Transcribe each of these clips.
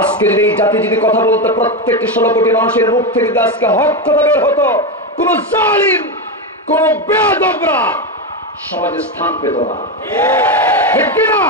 আজকে যদি এই জাতি যদি কথা বলতো, প্রত্যেকটি ষোলো কোটি মানুষের মুখ থেকে আজকে হক কথা বের হতো, কোন জালিম, কোন বেদবরা সমাজে স্থান পেত না। ঠিক না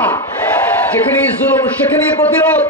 যেখানেই জুলুম, সেখানেই প্রতিরোধ,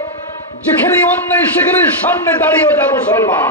যেখানেই অন্যায় সেখানে সামনে দাঁড়িয়ে যা মুসলমান।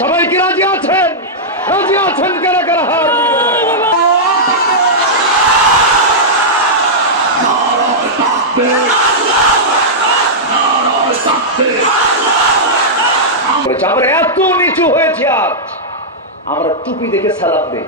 সবাই কি রাজি আছেন? রাজি আছেন কারা কারা? হাত বলেছে, আমরা এত নিচু হয়েছি আজ। আমরা টুপি দেখে সালাম দেই।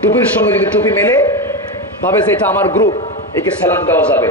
টুপির সঙ্গে যদি টুপি মেলে ভাবে যে এটা আমার গ্রুপ একে সালাম দেওয়া যাবে।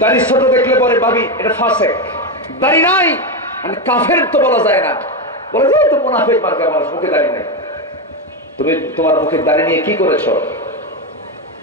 দাড়ি ছোট দেখলে পরে ভাবি এটা ফাসেক দাড়ি নাই মানে কাফের তো বলা যায় না। বলে যে তো মুনাফেক মার্কা মানুষ মুখে দাড়ি নাই। তুমি তোমার মুখের দাড়ি নিয়ে কি করেছ?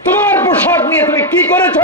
তোমার পোশাক নিয়ে তুমি কি করেছ?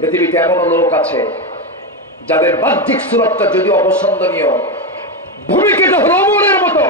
পৃথিবীতে এমন লোক আছে যাদের বাহ্যিক সুরতটা যদি অপছন্দনীয় হলো অমরের মতো।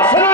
আছে না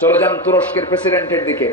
চলে যান তুরস্কের প্রেসিডেন্টের দিকে।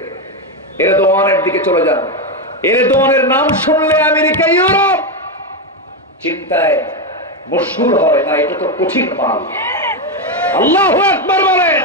এরদোয়ানের দিকে চলে যান। এরদোয়ানের নাম শুনলে আমেরিকা, ইউরোপ। চিন্তায় হয় না, এটা তো কঠিন মাল। আল্লাহ একবার বলেন।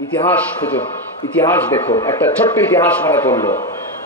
ইতিহাস খুঁজুন ইতিহাস দেখো। একটা ছোট্ট ইতিহাস মনে করল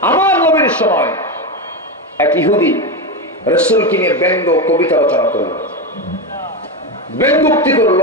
আমার নবীর সময় এক ইহুদি রসুলকে নিয়ে ব্যঙ্গ কবিতা রচনা করল। ব্যঙ্গোক্তি করল,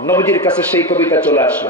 নবীজির কাছে সেই কবিতা চলে আসলো।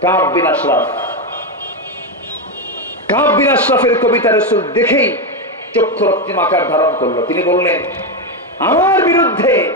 কাব আশরাফ। কাব আশরাফের কবিতা রসুল দেখেই চক্ষু রক্তিম আকার ধারণ করল। তিনি বললেন, আমার বিরুদ্ধে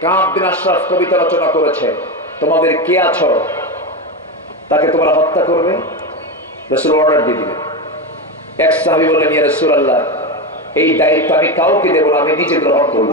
কাব বিন আশরাফ কবিতা রচনা করেছে। তোমাদের কে আছো? তাকে তোমরা হত্যা করবে? রসুল অর্ডার দিয়ে দিলেন। এক সাহাবি বললেন, ইয়া রসুল আল্লাহ এই দায়িত্ব আমি কাউকে দেবো না, আমি নিজে গ্রহণ করব।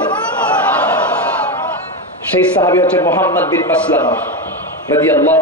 সেই সাহাবি হচ্ছে মোহাম্মদ বিন মাসলামা রাজি আল্লাহ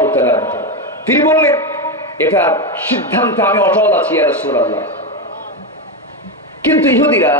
তিনি বললেন, এটা সিদ্ধান্তে আমি অটল আছি কিন্তু ইহুদিরা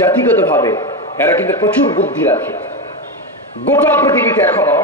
জাতিগত ভাবে এরা কিন্তু প্রচুর বুদ্ধি রাখে। গোটা পৃথিবীতে এখনও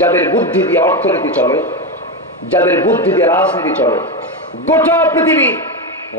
যাদের বুদ্ধি দিয়ে অর্থনীতি চলে, যাদের বুদ্ধি দিয়ে রাজনীতি চলে, গোটা পৃথিবী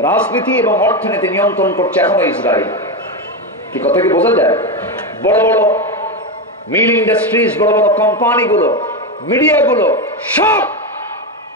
রাজনীতি এবং অর্থনীতি নিয়ন্ত্রণ করছে এখনও ইসরায়েল। কি কথা কি বোঝা যায়? বড় বড় মিল ইন্ডাস্ট্রিজ বড় বড় কোম্পানিগুলো, মিডিয়াগুলো সব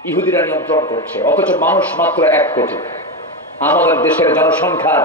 ইহুদিরা নিয়ন্ত্রণ করছে, অথচ মানুষ মাত্র এক কোটি। আমাদের দেশের জনসংখ্যা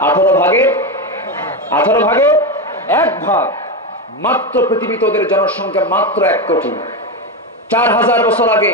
আঠারো ভাগে আঠারো ভাগে এক ভাগ। মাত্র পৃথিবীতে ওদের জনসংখ্যা মাত্র এক কোটি। চার হাজার বছর আগে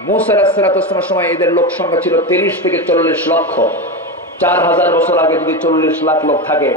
মুসাইলামের সময় এদের লোক সংখ্যা ছিল তিরিশ থেকে চল্লিশ লক্ষ। চার হাজার বছর আগে যদি চল্লিশ লাখ লোক থাকে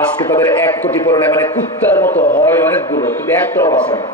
আজকে তাদের এক কোটি পরিণামে মানে কুত্তার মতো হয় অনেকগুলো, কিন্তু একটাও আছে না।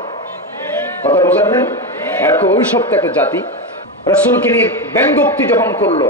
কথা বোঝেন নেই এখন সপ্তাহ একটা জাতি রসুলকে নিয়ে ব্যঙ্গোক্তি যখন করল,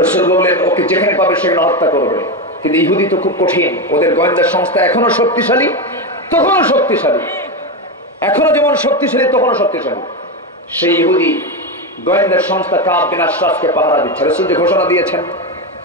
রসুল বললেন, ওকে যেখানে পাবে সেখানে হত্যা করবে। কিন্তু ইহুদি তো খুব কঠিন, ওদের গোয়েন্দা সংস্থা এখনও শক্তিশালী, তখনও শক্তিশালী। এখনও যেমন শক্তিশালী, তখনও শক্তিশালী। সেই ইহুদি গোয়েন্দার সংস্থা কাব বিন আশরাফকে পাহারা দিচ্ছে। রসুল যে ঘোষণা দিয়েছেন,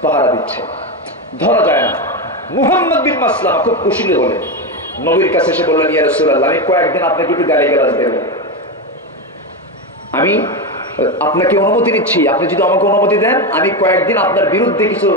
পাহারা দিচ্ছে। ধরা যায় না। মুহাম্মদ বিন মাসলাম খুব খুশি হলেন নবীর কাছে এসে বললেন, ইয়া রসুল আমি কয়েকদিন আপনাকে একটু গালি গালাজ দেব আমি, আপনাকে অনুমতি নিচ্ছি আপনি যদি আমাকে অনুমতি দেন, আমি কয়েকদিন আপনার বিরুদ্ধে কিছু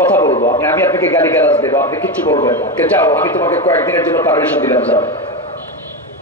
কথা বলব। আপনি, আমি আপনাকে গালি গালাজ দেবো, আপনি কিচ্ছু করবেন না। যাও, আমি তোমাকে কয়েকদিনের জন্য পারমিশন দিলাম, যাও।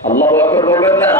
আল্লাহ বলবেন না।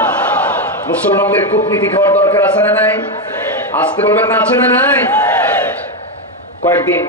মুসলমানদের কূটনীতি খাওয়ার দরকার আছে না নাই? আসতে বলবেন না, আছে না নাই? কয়েকদিন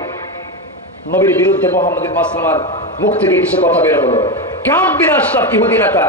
নবীর বিরুদ্ধে মোহাম্মদ মাসলামার মুখ থেকে কিছু কথা বের হলো। কাম বিন আশরাফ ইহুদি নেতা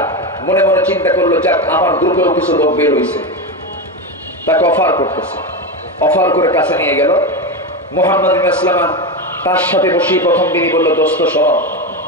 মনে মনে চিন্তা করল, যাক, আমার গ্রুপেও কিছু লোক বের হয়েছে তাকে অফার করতেছে। অফার করে কাছে নিয়ে গেল। মোহাম্মদ ইসলামা তার সাথে বসিয়ে প্রথম দিনই বলল, দোস্ত সহ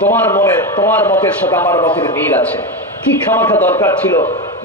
তোমার মনে, তোমার মতের সাথে আমার মতের মিল আছে। কি খামাখা দরকার ছিল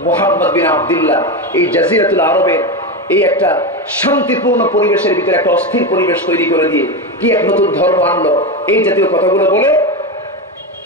মোহাম্মদ বিন আবদুল্লাহ এই জাজিরাতুল আরবের এই একটা শান্তিপূর্ণ পরিবেশের ভিতরে একটা অস্থির পরিবেশ তৈরি করে দিয়ে কি এক নতুন ধর্ম আনলো, এই জাতীয় কথাগুলো বলে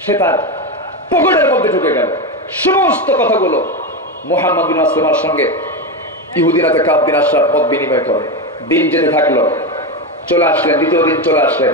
সে তার পকেটের মধ্যে ঢুকে গেল। সমস্ত কথাগুলো মোহাম্মদ আসলামার সঙ্গে ইহুদিনাতে কাব বিন আশরাফ মত বিনিময় করে। দিন যেতে থাকল, চলে আসলেন, দ্বিতীয় দিন চলে আসলেন।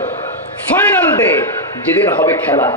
ফাইনাল ডে যেদিন হবে খেলা।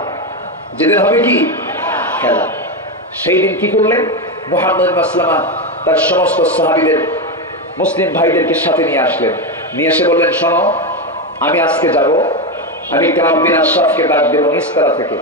যেদিন হবে কি? খেলা। সেই দিন কি করলেন? মোহাম্মদ মাসলামা তার সমস্ত সাহাবিদের মুসলিম ভাইদেরকে সাথে নিয়ে আসলেন। নিয়ে এসে বললেন, শোনো, আমি আজকে যাব। আমি কামবিন আশরাফকে ডাক দেবো নিস্তারা থেকে।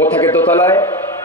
ও থাকে দোতলায়।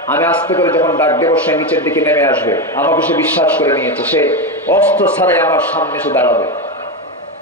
আমি আস্তে করে যখন ডাক দেবো, সে নিচের দিকে নেমে আসবে। আমাকে সে বিশ্বাস করে নিয়েছে। সে অস্ত্র ছাড়াই আমার সামনে এসে দাঁড়াবে।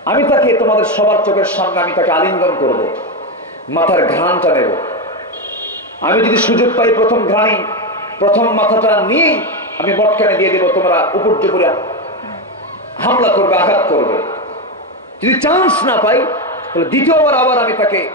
আমি তাকে, তোমাদের সবার চোখের সামনে আমি তাকে আলিঙ্গন করব। মাথার ঘ্রাণটা নেব। আমি যদি সুযোগ পাই প্রথম ঘ্রাণী প্রথম মাথাটা নিয়েই আমি বটকানে দিয়ে দেবো। তোমরা উপর্যপুরে হামলা করবে, আঘাত করবে। যদি চান্স না পাই, তাহলে দ্বিতীয়বার আবার আমি তাকে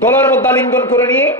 গলার মধ্যে আলিঙ্গন করে নিয়ে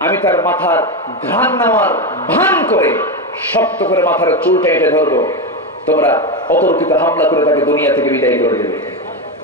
আমি তার মাথার ঘ্রাণ নেওয়ার ভান করে শক্ত করে মাথার চুলটা এঁটে ধরবো। তোমরা অতর্কিত হামলা করে তাকে দুনিয়া থেকে বিদায় করে দেবে।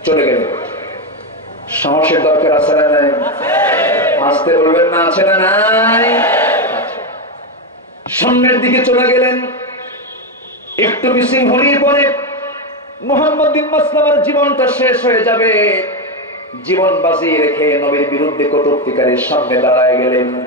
চলে গেলে। সাহসের দরকার আছে না নাই? আসতে বলবেন না, আছে না নাই? সামনের দিকে চলে গেলেন। একটু বিশৃঙ্খলির পরে মোহাম্মদ বিন মাসলামার জীবনটা শেষ হয়ে যাবে। জীবন বাজিয়ে রেখে নবীর বিরুদ্ধে কটুক্তিকারীর সামনে দাঁড়ায় গেলেন।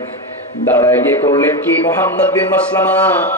দাঁড়ায় গিয়ে করলেন কি, মোহাম্মদ বিন মাসলামা?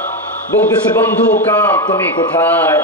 বলতেছে, বন্ধু কাপ তুমি কোথায়?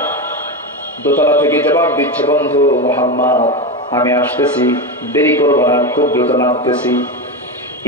দোতলা থেকে জবাব দিচ্ছে, বন্ধু, মোহাম্মদ, আমি আসতেছি। দেরি করব না, খুব দ্রুত নামতেছি।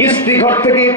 স্ত্রী ঘর থেকে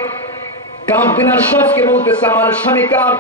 কাপ দিনার আশ্বাসকে বলতেছে, আমার স্বামী কাপ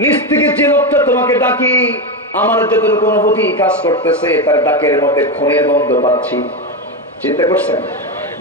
নিচ থেকে যে লোকটা তোমাকে ডাকি, আমার যতটুকু অনুভূতি কাজ করতেছে, তার ডাকের মধ্যে খুনের গন্ধ পাচ্ছি। চিন্তা করছেন?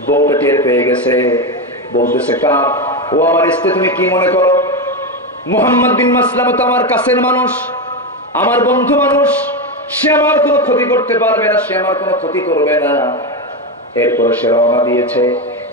বউটা টের পেয়ে গেছে। বলতেছে কাপ ও আমার স্ত্রী, তুমি কি মনে করো? মোহাম্মদ বিন মাসলাম তো আমার কাছের মানুষ, আমার বন্ধু মানুষ। সে আমার কোনো ক্ষতি করতে পারবে না, সে আমার কোনো ক্ষতি করবে না। এরপরে সে রওনা দিয়েছে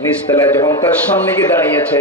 নিচতলায় যখন তার সামনে গিয়ে দাঁড়িয়েছে।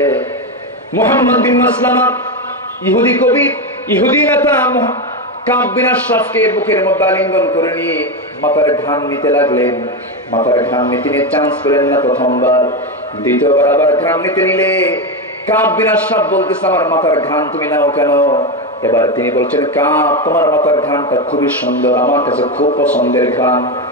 মোহাম্মদ বিন মাসলামা, ইহুদি কবি ইহুদি নেতা বুকের মধ্যে করে নিয়ে মাথার ঘাম নিতে লাগলেন। মাথার নিতে নিয়ে চান্স না প্রথমবার। দ্বিতীয়বার আবার নিতে নিলে বলতেছে, আমার মাথার তুমি নাও কেন? এবার তিনি বলছেন কাপ তোমার মাথার ঘামটা খুবই সুন্দর, আমার কাছে খুব পছন্দের ঘাম।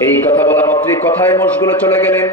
এই কথা বলা মাত্রই কথায় মশগুলো চলে গেলেন।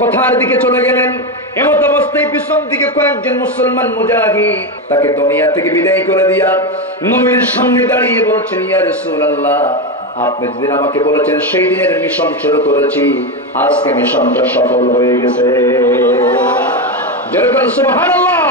কথার দিকে চলে গেলেন। এমত অবস্থায় পিছন দিকে কয়েকজন মুসলমান মুজাহি তাকে দুনিয়া থেকে বিদায় করে দিয়া নবীর সামনে দাঁড়িয়ে বলছেন, ইয়া রাসূলুল্লাহ, আপনি যেদিন আমাকে বলেছেন, সেই দিনের মিশন শুরু করেছি। আজকে মিশনটা সফল হয়ে গেছে। যেরকম সুবহানাল্লাহ!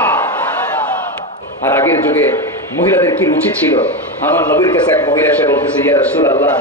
আর আগের যুগে মহিলাদের কি রুচি ছিল? আমার নবীর কাছে এক মহিলা এসে বলতেছে, ইয়া রাসূলুল্লাহ,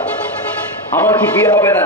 আমার কি বিয়ে হবে না?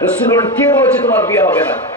রাসূল বলেন কে বলেছে তোমার বিয়ে হবে না?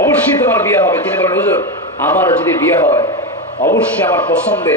অবশ্যই তোমার বিয়ে হবে। তিনি বলেন, হুজুর আমার যদি বিয়ে হয়, অবশ্যই আমার পছন্দে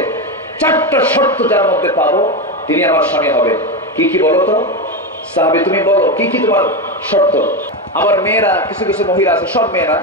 চারটা শর্ত যার মধ্যে পাবো, তিনি আমার স্বামী হবে। কি কি বলো তো? সাহাবি, তুমি বলো, কি কি তোমার শর্ত? আমার মেয়েরা, কিছু কিছু মহিলা আছে, সব মেয়েরা,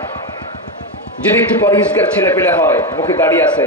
যদি একটু পরহিজগার ছেলে পেলে হয়, মুখে দাঁড়িয়ে আছে,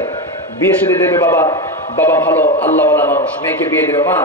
বিয়ে শুধু দেবে বাবা বাবা ভালো আল্লাহ মানুষ, মেয়েকে বিয়ে দেবে মা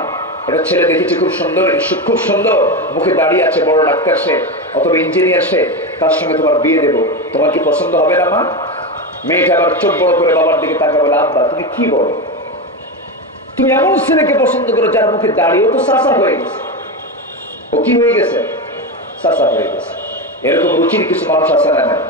এটা ছেলে দেখেছি খুব সুন্দর খুব সুন্দর। মুখে দাঁড়িয়ে আছে, বড় ডাক্তার সে, অথবা ইঞ্জিনিয়ার সে। তার সঙ্গে তোমার বিয়ে দেবো। তোমার কি পছন্দ হবে না, মা? মেয়েটা আবার চোখ বড় করে বাবার দিকে তাকা বলে, আব্বা, তুমি কি বলো? তুমি এমন ছেলেকে পছন্দ করো যার মুখে দাঁড়িয়েও তো সাসা হয়ে গেছে। ও কি হয়ে গেছে? সাসা হয়ে গেছে। এরকম রুচির কিছু মানুষ আছে না নাই?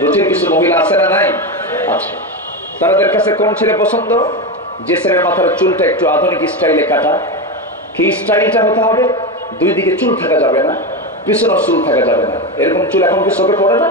রুচির কিছু মহিলা আছে না নাই? আছে। তাদের কাছে কোন ছেলে পছন্দ? যে ছেলের মাথার চুলটা একটু আধুনিক স্টাইলে কাটা কি স্টাইলটা হতে হবে, দুই দিকে চুল থাকা যাবে না, পিছনের চুল থাকা যাবে না। এরকম চুল এখন কি চোখে পড়ে না?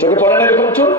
চোখে পড়ে না এরকম চুল?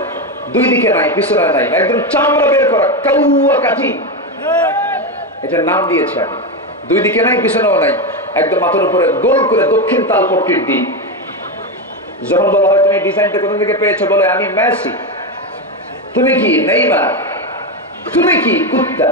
দুই দিকে নাই, পিছনে নাই, একদম চামড়া বের করা, কাউয়া কাঠি। এটার নাম দিয়েছে আমি। দুই দিকে নাই, পিছনেও নাই, একদম মাথার উপরে গোল করে দক্ষিণ তাল পট্টির দিক যখন বলা হয়, তুমি ডিজাইনটা কোথা থেকে পেয়েছ? বলে, আমি ম্যাসি তুমি কি নেইমা তুমি কি, কুত্তা?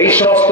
এই সমস্ত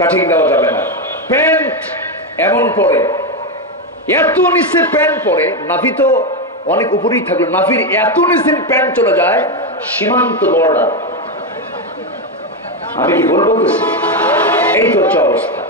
কাঠিং দেওয়া যাবে না। প্যান্ট এমন পরে, এত নিচে প্যান্ট পরে, নাভি তো অনেক উপরেই থাকল, নাভির এত নিচে প্যান্ট চলে যায়, সীমান্ত বর্ডার আমি কি বলব এই তো হচ্ছে অবস্থা।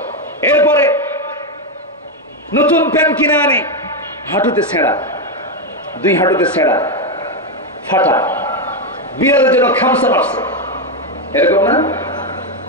এরপরে নতুন প্যান্ট কিনে আনে, হাঁটুতে ছেঁড়া, দুই হাঁটুতে ছেঁড়া, ফাটা। বিড়ালের জন্য খামসা মারছে। এরকম না?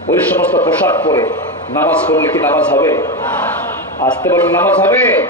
ওই সমস্ত পোশাক পরে নামাজ পড়লে কি নামাজ হবে? আসতে বলেন, নামাজ হবে?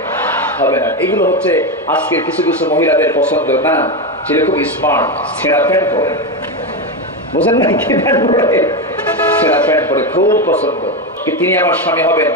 হবে না। এগুলো হচ্ছে আজকের কিছু কিছু মহিলাদের পছন্দ। না, ছেলে খুব স্মার্ট ছেঁড়া প্যান্ট পরে। বুঝেন না কি প্যান্ট পরে? ছেঁড়া প্যান্ট পরে খুব পছন্দ। কি তিনি আমার স্বামী হবেন?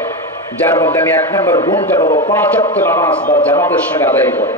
যার মধ্যে আমি এক নম্বর গুণটা পাবো পাঁচ অক্ট নামাজ বা জামাতের সঙ্গে আদায় করে।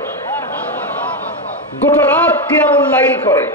গোটা রাত কিয়ামুল লাইল করে।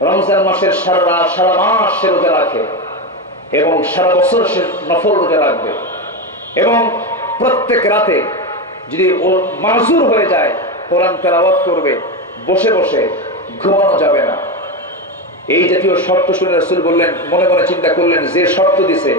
রমজান মাসের সারা রাত, সারা মাস সে রোজা রাখে। এবং সারা বছর সে নফল রোজা রাখবে। এবং প্রত্যেক রাতে যদি ও মাজুর হয়ে যায়, কোরআন তেলাওয়াত করবে, বসে বসে ঘুমানো যাবে না। এই জাতীয় শর্ত শুনে রসুল বললেন, মনে মনে চিন্তা করলেন, যে শর্ত দিছে,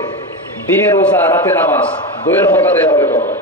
দিনে রোজা, রাতে নামাজ দোয়ের হকা দেওয়া হবে কখন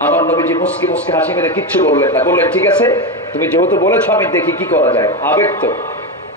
আমার নবীজি মুসকি মুসকি হাসি মেরে কিচ্ছু বললেন না। বললেন, ঠিক আছে, তুমি যেহেতু বলেছ, আমি দেখি কি করা যায়। আবেগ তো।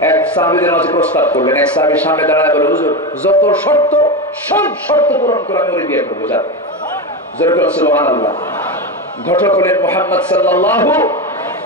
এক সাহাবিদের মাঝে প্রস্তাব করলেন, এক সাহাবির সামনে দাঁড়ায় বলে, হুজুর, যত শর্ত, সব শর্ত পূরণ করে আমি বিয়ে করব যা যেরকম সুবহানাল্লাহ। ঘটক হলেন মোহাম্মদ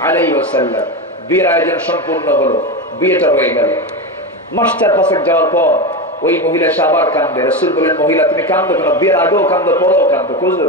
আলাইহি ওয়াসাল্লাম। বিয়ের আয়োজন সম্পূর্ণ হলো, বিয়েটা হয়ে গেল। মাস চার পাঁচেক যাওয়ার পর ওই মহিলা এসে আবার কান্দে। রসুল বলেন মহিলা, তুমি কান্দো কেন? বিয়ের আগেও কান্দো, পরেও কান্দো। বুঝলো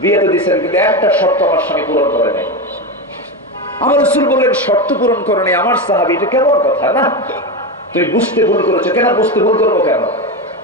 বিয়ে তো দিচ্ছেন কিন্তু একটা শর্ত আমার স্বামী পূরণ করে নাই। আমার রসুল বললেন, শর্ত পূরণ করে নেই আমার সাহাবি, এটা কেমন কথা, না? তুমি বুঝতে ভুল করেছ, কেন বুঝতে ভুল করব কেন?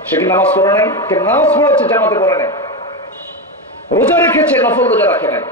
সে কি নামাজ পড়ে নাই? কেন নামাজ পড়েছে, জামাতে পড়ে নাই? রোজা রেখেছে, নফল রোজা রাখে নাই।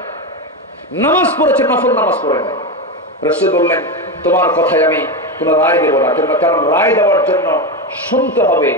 নামাজ পড়েছে, নফল নামাজ পড়ে নাই। রসুল বললেন, তোমার কথায় আমি কোন রায় দেবো না কেন কারণ রায় দেওয়ার জন্য শুনতে হবে।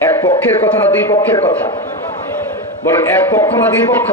এক পক্ষের কথা না দুই পক্ষের কথা? বলেন এক পক্ষ না দুই পক্ষ?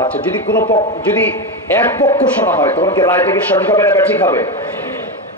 আচ্ছা যদি কোনো যদি এক পক্ষ শোনা হয়, তখন কি রায়টা কি সঠিক হবে না ব্যাঠিক হবে?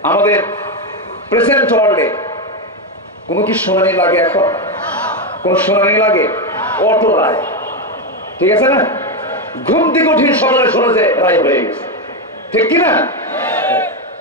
আমাদের প্রেসেন্ট ওয়ার্ল্ডে কোনো কি শুনানি লাগে এখন? কোন শুনানি লাগে? অটো রায়। ঠিক আছে না? ঘুম থেকে উঠি সকালে শুনেছে রায় হয়ে গেছে। ঠিক কিনা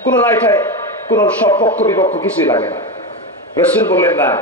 কোন রায়টায় কোন সব পক্ষ বিপক্ষ কিছুই লাগে না। রসুল বললেন, না,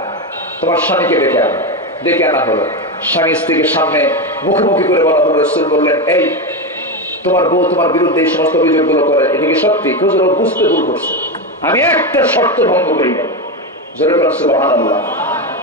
তোমার স্বামীকে ডেকে আনা। ডেকে আনা হলো। স্বামী স্ত্রীকে সামনে মুখোমুখি করে বলা হলো, রসুল বললেন, এই, তোমার বউ তোমার বিরুদ্ধে এই সমস্ত অভিযোগগুলো করে। এটা কি সত্যি? খুঁজে বুঝতে ভুল করছে। আমি একটা শর্ত ভঙ্গ করি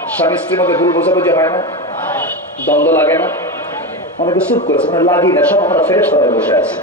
স্বামী স্ত্রীর মধ্যে ভুল বোঝাবুঝি হয় না। দ্বন্দ্ব লাগে না। অনেকে চুপ করেছে মানে লাগি না, সব আমরা ফেরেস বসে আছে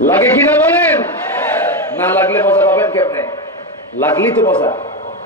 লাগে কিনা বলেন? না লাগলে মজা পাবেন কেমনে? লাগলি তো মজা।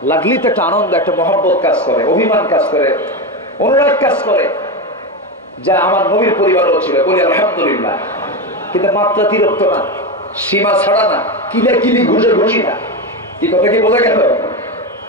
লাগলি তো একটা আনন্দ, একটা মহব্বত কাজ করে, অভিমান কাজ করে। অনুরাগ কাজ করে যা আমার নবীর পরিবারও ছিল, বলি আলহামদুলিল্লাহ। কিন্তু মাত্রা তিরক্ত না, সীমা ছাড়া না, কিলে কিলি ঘুষে ঘুষি না। কি কথা কি বোঝা গেল?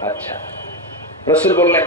আচ্ছা রসুল বললেন,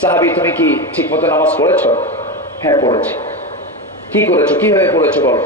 সাহাবি, তুমি কি ঠিক মতো নামাজ পড়েছ? হ্যাঁ পড়েছি। কি করেছ? কি হয়ে পড়েছো বলো?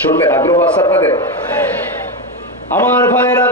শুনবেন, আগ্রহ আছে আপনাদের? আমার ভাইয়েরা,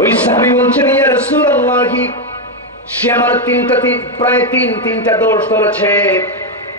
ওই সাহাবি বলছেন, ইয়া রাসূলুল্লাহি সে আমার তিনটা প্রায় তিন তিনটা দোষ ধরেছে।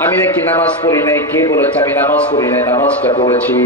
আমি নাকি নামাজ পড়ি নাই। কে বলেছে আমি নামাজ পড়ি নাই? নামাজটা পড়েছি।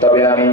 তবে আমি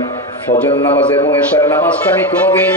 ফজর নামাজ এবং এশার নামাজটা আমি কোনোদিন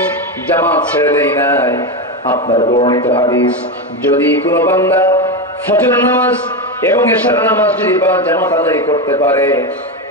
জামাত ছেড়ে দেই নাই। আপনার বর্ণিত হাদিস, যদি কোনো বান্দা ফজর নামাজ এবং এশার নামাজ যদি বা জামাত আদায় করতে পারে,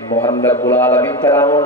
মহান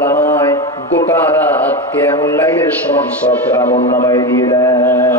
নামায়, গোটা রাত কিয়ামুল লাইলের সমান সব আমল নামায় দিয়ে দেন।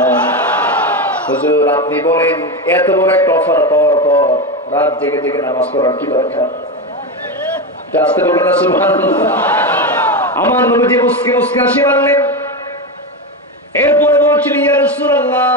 হুজুর, আপনি বলেন, এত বড় একটা অফার পাওয়ার পর রাত জেগে জেগে নামাজ পড়ার কি দরকার? আসতে বলবেন না, সুবহানাল্লাহ। আমার নবীজি মুসকি মুসকি হাসি মারলেন। এরপরে বলছেন ইয়া রাসূলুল্লাহ,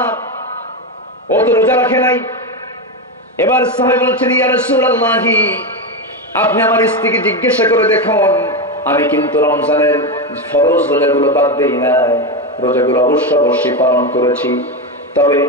ও তো রোজা রাখে নাই। এবার সাহেব বলছেন, ইয়া রাসূলুল্লাহি, আপনি আমার স্ত্রীকে জিজ্ঞাসা করে দেখুন। আমি কিন্তু রমজানের ফরজ রোজাগুলো বাদ দেই নাই। রোজাগুলো অবশ্য অবশ্যই পালন করেছি। তবে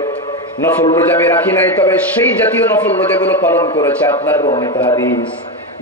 নফল রোজা আমি রাখি নাই, তবে সেই জাতীয় নফল রোজাগুলো পালন করেছে আপনার বর্ণিত হাদিস।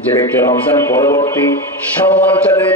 যে ব্যক্তি রমজান পরবর্তী সওয়াল চাঁদের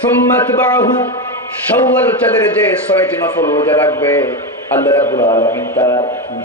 সুম্মাত বাহু সওয়াল চাঁদের যে ছয়টি নফল রোজা রাখবে, আল্লাহ রাব্বুল আলামিন তার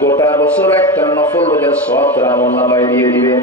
গোটা বছর একটা নফল রোজার সওয়াব তার আমলনামায় দিয়ে দিবেন।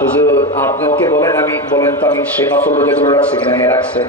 হুজুর, আপনি ওকে বলেন, আমি, বলেন তো আমি সেই নফল রোজাগুলো রাখছি কিনা? হ্যাঁ রাখছে।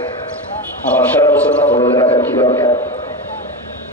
আমার সারা বছর নফল রোজা রাখার কি দরকার?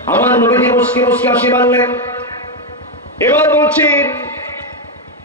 আমার নবীজি মুসকি মুসকি হাসি মারলেন এবার বলছেন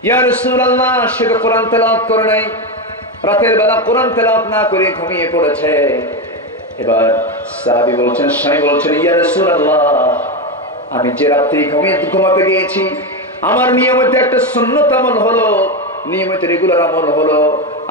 ইয়া রাসূলুল্লাহ, সে তো কোরআন তেলাওয়াত করে নাই। রাতের বেলা কোরআন তেলাওয়াত না করে ঘুমিয়ে পড়েছে। এবার সাহাবী বলছেন, স্বামী বলছেন, ইয়া রাসূলুল্লাহ, আমি যে রাত্রি ঘুমিয়ে ঘুমাতে গিয়েছি, আমার নিয়মিত একটা সুন্নত আমল হলো, নিয়মিত রেগুলার আমল হলো,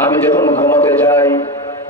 আমি যখন ঘুমাতে যাই,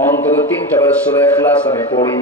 অন্তত তিনটা বার সুরা ইখলাস আমি পড়ি,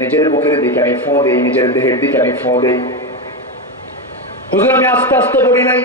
নিজের বুকের দিকে আমি ফোঁ দেই, নিজের দেহের দিকে আমি ফোঁ দেই। হুজুর, আমি আস্তে আস্তে পড়ি নাই।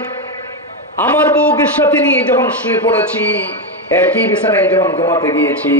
আমার বউকে সাথে নিয়ে যখন শুয়ে পড়েছি, একই বিছানায় যখন ঘুমাতে গিয়েছি,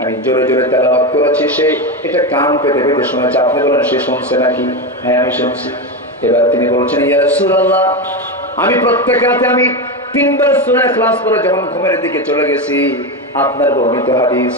আমি জোরে জোরে তেলাওয়াত করেছি, সে এটা কান পেতে পেতে শুনেছে আপনি বলেন, সে শুনছে নাকি? হ্যাঁ আমি শুনছি। এবার তিনি বলছেন, ইয়া রাসূলুল্লাহ, আমি প্রত্যেক রাতে আমি তিনবার সূরা ক্লাস করে যখন ঘুমের দিকে চলে গেছি, আপনার বর্ণিত হাদিস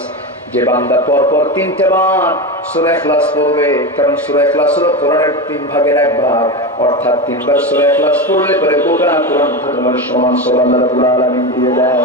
যে বান্দা পর পর তিনটে বার সূরা ইখলাস পড়বে, কারণ সূরা ইখলাস হলো কোরআনের তিন ভাগের এক ভাগ। অর্থাৎ তিনবার সূরা ইখলাস পড়লে পরে গোটা কোরআন খতমের সমান সুবহানাল্লাহ রাব্বুল আলামিন দিয়ে দেয়।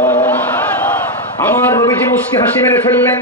আমার নবীজি মুস্কি হাসি মেরে ফেললেন।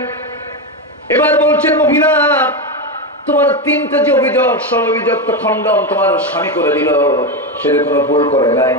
এবার বলছেন, মহিলা, তোমার তিনটা যে অভিযোগ, সব অভিযোগ তো খণ্ডন, তোমার স্বামী করে দিল। সে কোনো ভুল করে নাই।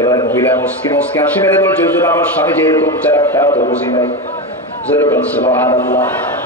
এবার মহিলা মুস্কি মুস্কি হাসি মেরে বলছে আমার স্বামী যে এরকম চারাকটা তো বুঝি নাই।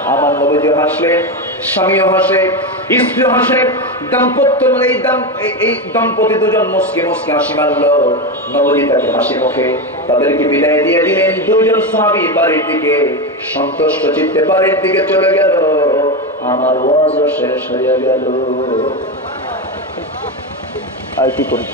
আমার নবীজি হাসলেন স্বামীও হাসে, স্ত্রীও হাসে, দাম্পত্য মানে এই দাম এই- দম্পতি দুজন মুসকে মুসকে হাসি মারলো নবজি তাকে হাসি মুখে তাদেরকে বিদায় দিয়ে দিলেন। দুজন বাড়ির দিকে সন্তুষ্ট চিত্তে বাড়ির দিকে চলে গেল। আমার ওয়াজও শেষ হয়ে গেল। আর কি করি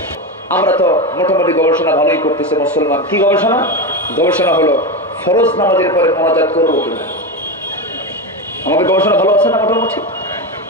আমরা তো মোটামুটি গবেষণা ভালোই করতেছে মুসলমান। কি গবেষণা? গবেষণা হলো ফরজ নামাজের পরে মনাজাত করব কিনা? আমাদের গবেষণা ভালো আছে না মোটামুটি?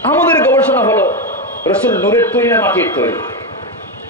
আমাদের গবেষণা হলো, রসুল নূরের তৈরি না মাটির তৈরি?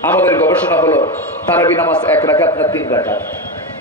আমাদের গবেষণা হলো, তারাবি নামাজ এক রাখাত না তিন রাখাত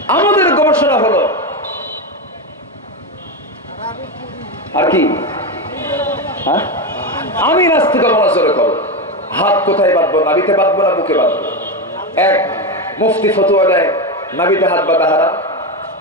আমাদের গবেষণা হলো, আর কি? হ্যাঁ? আমি নাস্তিক মনোজরে করো হাত কোথায় বাঁধবো নাবিতে বাঁধবো না বুকে বাঁধবো? এক, মুফতি ফতুয়া দেয় নাবিতে হাত বাঁধা হারাম।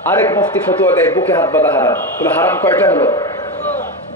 আরেক মুফতি ফতুয়া দেয়, বুকে হাত বাঁধা হারাম। তাহলে হারাম কয়টা হলো?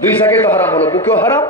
দুই জায়গায় তো হারাম হলো, বুকেও হারাম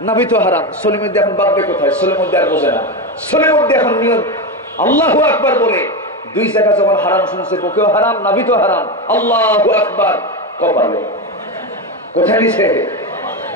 নাবিতেও হারাম। সলিমুদ্দি এখন বাঁধবে কোথায়? সলিমুদ্দি আর বোঝে না। সলিমুদ্দি এখন নিয়ম আল্লাহ আকবার বলে, দুই জায়গা যখন হারাম শুনছে, বুকেও হারাম নাবিতেও হারাম। আল্লাহ আকবার কপালে। কোথায় নিছে?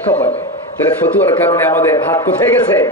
কপালে। তাহলে ফতুয়ার কারণে আমাদের হাত কোথায় গেছে?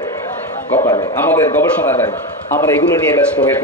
কপালে। আমাদের গবেষণা নাই আমরা এগুলো নিয়ে ব্যস্ত হয়ে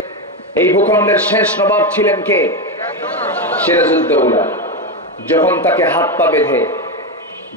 এই ভূখণ্ডের শেষ নবাব ছিলেন কে? সিরাজউদ্দৌলা যখন তাকে হাত পা বেঁধে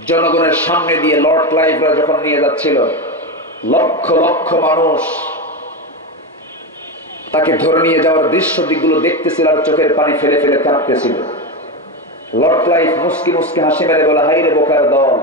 জনগণের সামনে দিয়ে লর্ড ক্লাইভরা যখন নিয়ে যাচ্ছিল, লক্ষ লক্ষ মানুষ তাকে ধরে নিয়ে যাওয়ার দৃশ্য দিকগুলো দেখতেছিল আর চোখের পানি ফেলে ফেলে কাঁদতেছিল। লর্ড ক্লাইভ মুসকি মুসকি হাসি মেরে বলে হাইরে বোকার দল।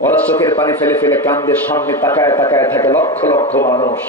ওরা চোখের পানি ফেলে ফেলে কান্দে, সামনে তাকায় তাকায় থাকে লক্ষ লক্ষ মানুষ।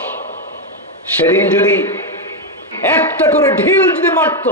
সেদিন যদি একটা করে ঢিল যদি মারত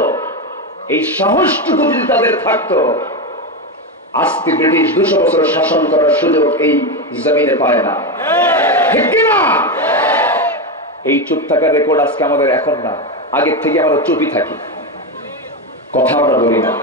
এই সাহসটুকু যদি তাদের থাকতো, আজকে ব্রিটিশ দুশো বছর শাসন করার সুযোগ এই জমিনে পায় না। এই চুপ থাকার রেকর্ড আজকে আমাদের এখন না, আগের থেকে আমরা চুপই থাকি। কথা আমরা বলি না।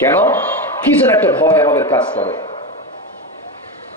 কেন? কি যেন একটা ভয় আমাদের কাজ করে।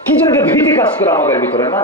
কি যেন একটা ভীতি কাজ করে আমাদের ভিতরে, না?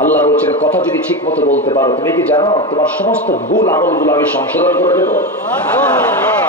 আল্লাহ বলছেন কথা যদি ঠিক মতো বলতে পারো তুমি কি জানো? তোমার সমস্ত ভুল আমলগুলো আমি সংশোধন করে দেবো?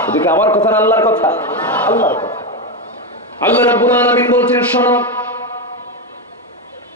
এদিকে আমার কথা না আল্লাহর কথা? আল্লাহর কথা। আল্লাহ রাব্বুল আলামিন বলছেন শোনো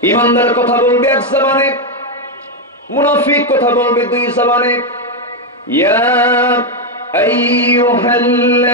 ইমানদার কথা বলবে এক জবানে মুনাফিক কথা বলবে দুই জবানে। ইয়া আইয়ুহাল্লাযীনা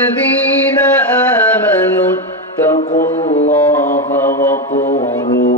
আমানু তাকুল্লাহা ওয়া কুলু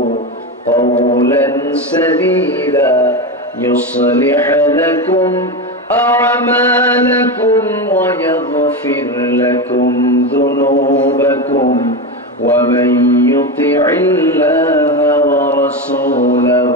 قولا سديدا يصلح لكم أعمالكم ويغفر لكم ذنوبكم ومن يطع الله ورسوله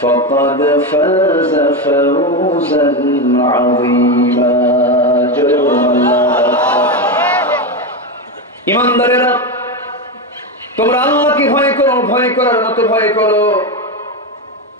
فقد فاز فوزا عظيما. جل الله إمام دريرا তোমরা আল্লাহকে ভয় করো ভয় করার মতো ভয় করো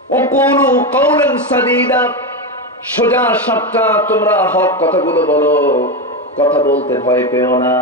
ও কোন কৌলেন সাদিদা সোজা সাপটা তোমরা হক কথাগুলো বলো কথা বলতে ভয় পেও না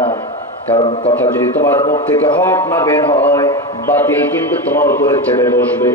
কারণ কথা যদি তোমার মুখ থেকে হক না বের হয় বাতিল কিন্তু তোমার উপরে চেপে বসবে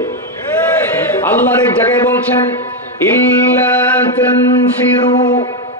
আল্লাহর এক জায়গায় বলছেন ইল্লা তানফিরু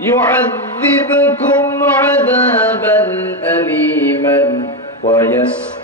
يعذبكم عذابا أليما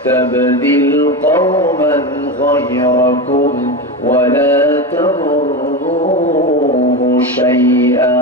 ويستبدل قوما غيركم ولا تضروه شيئا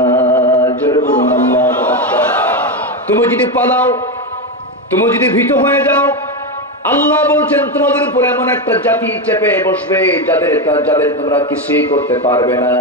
جربوا الله أكبر তুমি যদি পালাও তুমি যদি ভীত হয়ে যাও আল্লাহ বলছেন তোমাদের উপর এমন একটা জাতি চেপে বসবে যাদের যাদের তোমরা কিছুই করতে পারবে না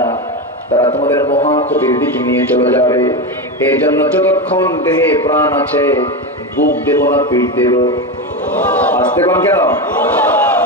তারা তোমাদের মহা ক্ষতির দিকে নিয়ে চলে যাবে এই জন্য যতক্ষণ দেহে প্রাণ আছে বুক দেব না পিঠ দেব আসতে কোন কেন?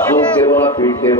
বুক দেব না, পিঠ দেব।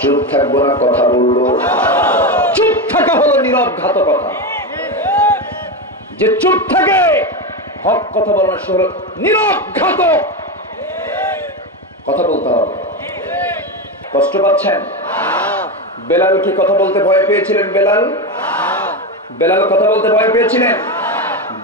চুপ থাকব না, কথা বলব। চুপ থাকা হলো নীরব ঘাতকতা যে চুপ থাকে, হক কথা বলার হলো নীরব ঘাতক কথা বলতে হবে। কষ্ট পাচ্ছেন? বেলাল কি কথা বলতে ভয় পেয়েছিলেন, বেলাল? বেলাল কথা বলতে ভয় পেয়েছিলেন?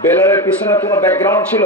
বেলালের পিছনে কোনো ব্যাকগ্রাউন্ড ছিল?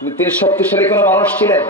তিনি শক্তিশালী কোনো মানুষ ছিলেন।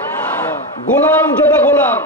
গোলাম যত গোলাম,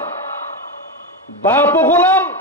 বাপও গোলাম,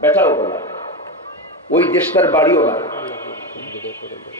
বেটাও গোলাম। ওই দেশ তার বাড়িও না।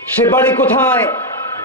সে বাড়ি কোথায়?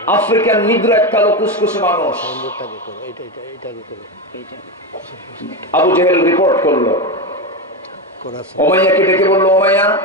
আফ্রিকার নিগ্র এক কালো কুসকুসে মানুষ। আবু জেহেল রিপোর্ট করল। ওমাইয়াকে ডেকে বলল, ওমাইয়া,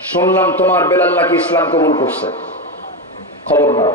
শুনলাম তোমার বেলাল নাকি ইসলাম কবুল করছে। খবর নাও।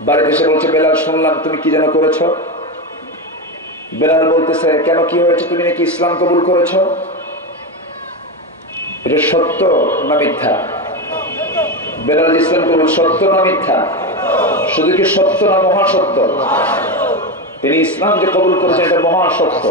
বাড়িতে এসে বলছে, বেলাল, শুনলাম তুমি কি যেন করেছ। বেলাল বলতেছে, কেন কি হয়েছে? তুমি নাকি ইসলাম কবুল করেছ? এটা সত্য না মিথ্যা? বেলাল ইসলাম কবুল, সত্য না মিথ্যা? শুধু কি সত্য না মহাসত্য তিনি ইসলাম যে কবুল করেছেন, এটা মহাসত্য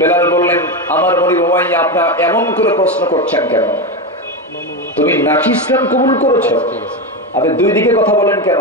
বেলাল বললেন, আমার মনি বাবাই আপনার এমন করে প্রশ্ন করছেন কেন? তুমি নাকি ইসলাম কবুল করেছ? আপনি দুই দিকে কথা বলেন কেন?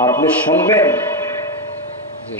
আর আপনি শুনবেন?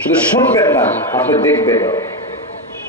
শুধু শুনবেন না আপনি দেখবেন।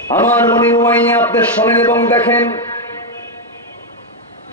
আমার মনে হয় আপনি শোনেন এবং দেখেন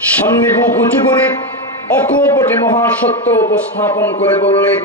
সামনে বুক উঁচু করে অকপটে মহাসত্য উপস্থাপন করে বললেন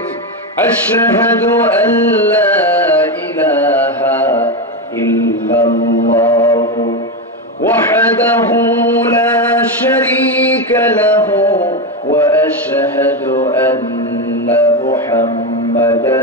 محمدا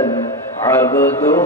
عبده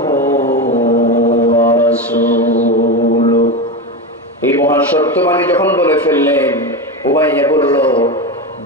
ورسوله এই মহাসত্য মানে যখন বলে ফেললেন উমাইয়া বলল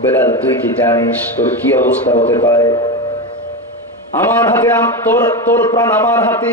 বেলাল তুই কি জানিস তোর কি অবস্থা হতে পারে আমার হাতে তোর তোর প্রাণ আমার হাতে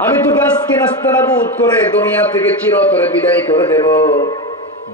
আমি তো গাছকে নাস্তানাবুদ করে দুনিয়া থেকে চিরতরে বিদায় করে দেব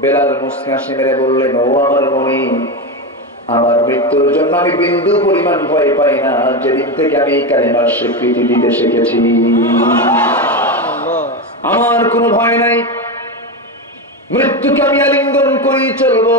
বেলাল মুসকাশি মেরে বললেন ও আমার মনি আমার মৃত্যুর জন্য আমি বিন্দু পরিমাণ ভয় পাই না। যেদিন থেকে আমি কালিমার স্বীকৃতি দিতে শিখেছি। আমার কোনো ভয় নাই। মৃত্যুকে আমি আলিঙ্গন করি চলবো।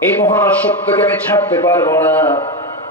এই মহাসত্যকে আমি ছাড়তে পারব না।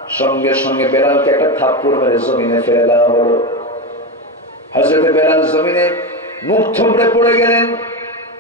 সঙ্গে সঙ্গে বেলালকে একটা থাপ্পুর মেরে জমিনে ফেলে দেওয়া হলো। হজরতে বেলাল জমিনে মুখ থমড়ে পড়ে গেলেন।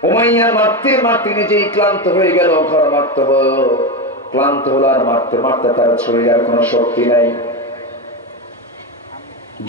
ওমাইয়া মারতে মারতে নিজেই ক্লান্ত হয়ে গেল, ঘর মারতে হলো। ক্লান্ত হলো আর মারতে মারতে তার শরীরের কোনো শক্তি নাই।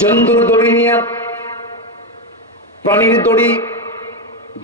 জন্তুর দড়ি নিয়ে, প্রাণীর দড়ি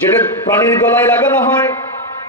যেটা প্রাণীর গলায় লাগানো হয়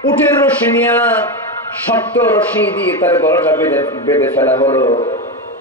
উঠের রশি নিয়ে শক্ত রশি দিয়ে তার গলাটা বেঁধে বেঁধে ফেলা হলো।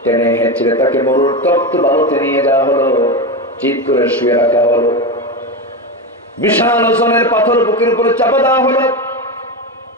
টেনে হেঁচড়ে তাকে মরুর তপ্ত বালুতে নিয়ে যাওয়া হলো চিত করে শুয়ে রাখা হলো। বিশাল ওজনের পাথর বুকের উপরে চাপা দেওয়া হলো।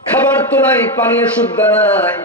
খাবার তো নাই পানীয় শুদ্ধা নাই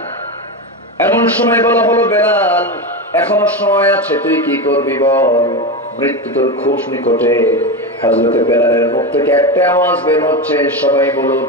এমন সময় বলা হলো বেলাল এখনো সময় আছে তুই কি করবি বল মৃত্যু তোর খুব নিকটে হাজরতে বেলালের মুখ থেকে একটা আওয়াজ বের হচ্ছে সবাই বলুন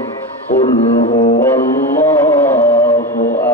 قل هو الله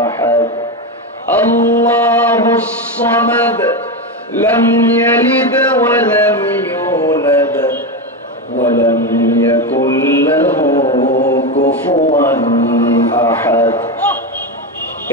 أحد الله الصمد لم يلد ولم يولد ولم يكن له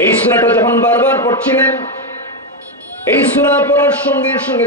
এই যখন বারবার পড়ছিলেন, এই পড়ার সঙ্গে সঙ্গে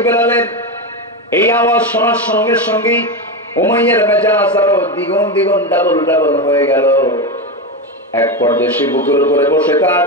এই আওয়াজ শোনার সঙ্গে সঙ্গেই উমাইয়ের মেজাজ আরও দ্বিগুণ দ্বিগুণ ডাবল ডাবল হয়ে গেল। এক পর্যায়ে সে বুকের উপরে বসে তার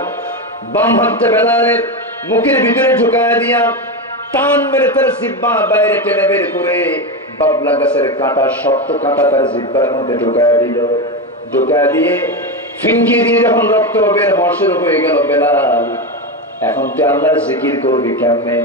বাম হাতটা বেলালের মুখের ভিতরে ঢুকায় দিয়া টান মেরে তার জিব্বা বাইরে টেনে বের করে বাবলা গাছের কাঁটা, শক্ত কাঁটা তার জিব্বার মধ্যে ঢুকায় দিল। ঢুকায় দিয়ে ফিঙ্গি দিয়ে যখন রক্ত বের হওয়া শুরু হয়ে গেল বেলাল এখন তুই আল্লাহর জিকির করবি কেমনে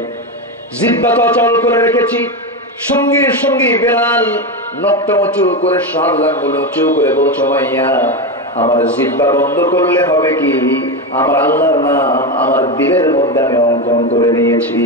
জিব্বা তো অচল করে রেখেছি সঙ্গে সঙ্গে বেলাল নখটা উঁচু করে সারলাম গুলো উঁচু করে বলছো মাইয়া আমার জিব্বা বন্ধ করলে হবে কি আমার আল্লাহর নাম আমার দিলের মধ্যে আমি অঙ্কন করে নিয়েছি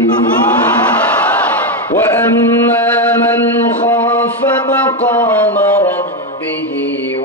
وأما من خاف مقام ربه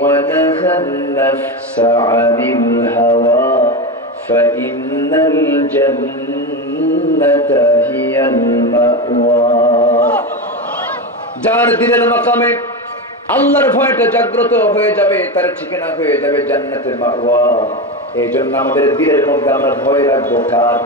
ونهى النفس عن الهوى فإن الجنة هي المأوى যার দিনের মাকামে আল্লাহর ভয়টা জাগ্রত হয়ে যাবে তার ঠিকানা হয়ে যাবে জান্নাতের মাওয়া এই জন্য আমাদের দিলের মধ্যে আমরা ভয় রাখবো কার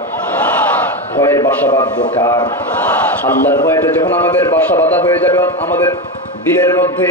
ভয়ের বাসা বাঁধবো কার আল্লাহর ভয়টা যখন আমাদের বাসা বাঁধা হয়ে যাবে আমাদের দিলের মধ্যে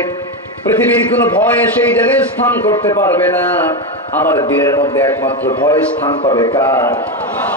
পৃথিবীর কোনো ভয় সেই জায়গায় স্থান করতে পারবে না। আমার দিলের মধ্যে একমাত্র ভয় স্থান পাবে কার?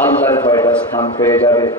আল্লাহর ভয়টা স্থান পেয়ে যাবে।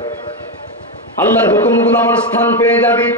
আল্লাহর হুকুমগুলো আমার স্থান পেয়ে যাবে।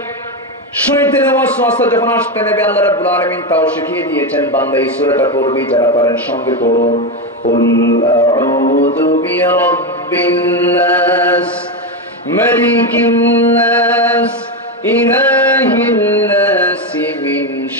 শিখিয়ে দিয়েছেন, বান্দা যারা পারেন সঙ্গে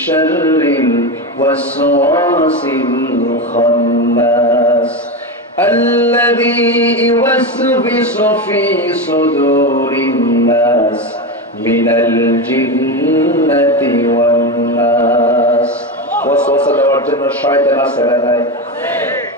মিন শাররিল ওয়াসওয়াসিল খান্নাস الذي يوسوس في صدور الناس من الجنة والناس ওয়াসওয়াসা দেওয়ার জন্য শয়তান আছে না নাই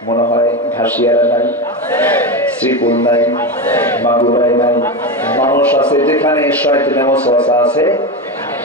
মনে হয় ঘাসিয়ারা নাই শ্রীকুল নাই মাগুরাই নাই মানুষ আছে যেখানে শয়তানের ওয়াসওয়াসা আছে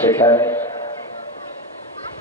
সেখানে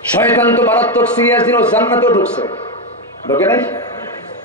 শয়তান তো মারাত্মক সিরিয়াস দিন জান্নাতেও ঢুকছে। ঢোকে নাই?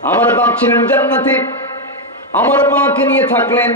আমার বাপ ছিলেন জান্নাতে। আমার মাকে নিয়ে থাকলেন।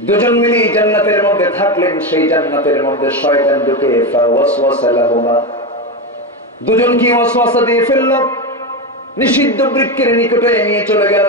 দুজন মিলে জান্নাতের মধ্যে থাকলেন। সেই জান্নাতের মধ্যে শয়তান ঢুকে দুজন কি ওয়াসওয়াসা দিয়ে ফেলল? নিষিদ্ধ বৃক্ষের নিকটে নিয়ে চলে গেল।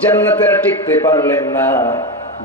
জান্নাতের টিকতে পারলেন না।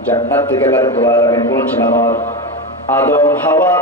জান্নাত থেকে বলছেন আমার আদম হাওয়া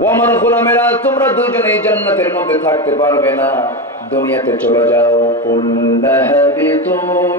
ও আমার গোলামেরা তোমরা দুজনেই জান্নাতের মধ্যে থাকতে পারবে না দুনিয়াতে চলে যাও কুল্লাহাবিতু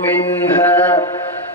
মিনহা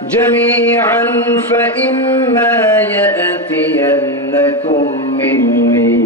جميعا فإما يأتينكم مني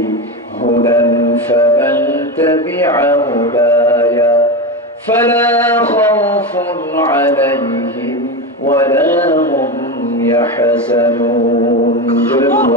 هدى فمن تبع هدايا فلا خوف عليهم ولا هم يحزنون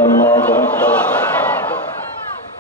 الله أكبر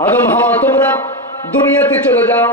আদম হাওয়া, তোমরা দুনিয়াতে চলে যাও।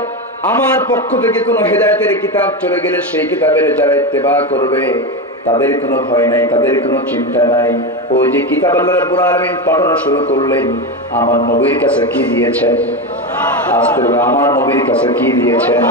আমার পক্ষ থেকে কোনো হেদায়তের কিতাব চলে গেলে সেই কিতাবের যারা ইত্তেবা করবে, তাদের কোনো ভয় নাই, তাদের কোনো চিন্তা নাই। ওই যে কিতাব পাঠানো শুরু করলেন, আমার নবীর কাছে কি দিয়েছেন? আজকে আমার নবীর কাছে কি দিয়েছেন?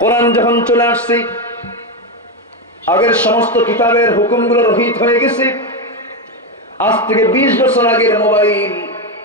কোরআন যখন চলে আসছি, আগের সমস্ত কিতাবের হুকুমগুলো রহিত হয়ে গেছে। আজ থেকে বিশ বছর আগের মোবাইল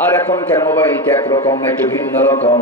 আর এখনকার মোবাইলটা একরকম না, একটু ভিন্ন রকম?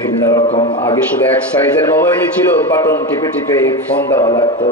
ভিন্ন রকম। আগে শুধু এক সাইজের মোবাইলই ছিল বাটন টিপে টিপে ফোন দেওয়া লাগতো।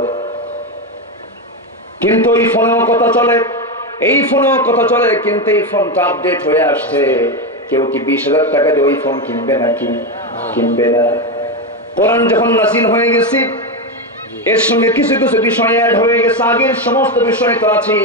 কিন্তু এই ফোনেও কথা চলে। এই ফোনেও কথা চলে, কিন্তু এই ফোনটা আপডেট হয়ে আসছে। কেউ কি বিশ হাজার টাকা দিয়ে ওই ফোন কিনবে নাকি? কিনবে না। কোরআন যখন নাসিল হয়ে গেছি, এর সঙ্গে কিছু কিছু বিষয় অ্যাড হয়ে গেছে। আগের সমস্ত বিষয় তো আছে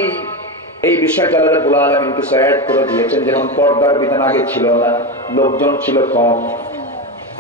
এই বিষয়টা আল্লাহ রাব্বুল আলামিন কিছু অ্যাড করে দিয়েছেন যেমন পর্দার বিধান আগে ছিল না, লোকজন ছিল কম।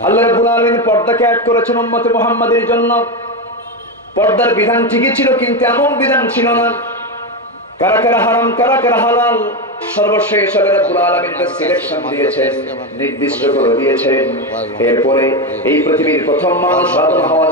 আল্লাহ রাব্বুল আলামিন পর্দাকে অ্যাড করেছেন উম্মতে মুহাম্মাদের জন্য। পর্দার বিধান ঠিকই ছিল কিন্তু এমন বিধান ছিল না। কারা কারা হারাম, কারা কারা হালাল, সর্বশেষ সিলেকশন দিয়েছেন, নির্দিষ্ট করে দিয়েছেন। এরপরে এই পৃথিবীর প্রথম মানুষ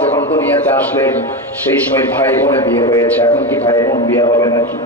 যখন দুনিয়াতে আসলেন, সেই সময় ভাই বোনে বিয়ে হয়েছে। এখন কি ভাই বোন বিয়ে হবে নাকি?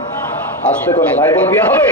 আসতে কোন ভাই বোন বিয়ে হবে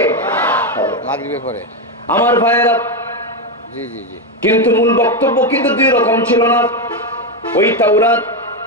হবে। মাগরিবে পরে আমার ভাইয়েরা জি জি জি কিন্তু মূল বক্তব্য কিন্তু দুই রকম ছিল না ওই তাওরাত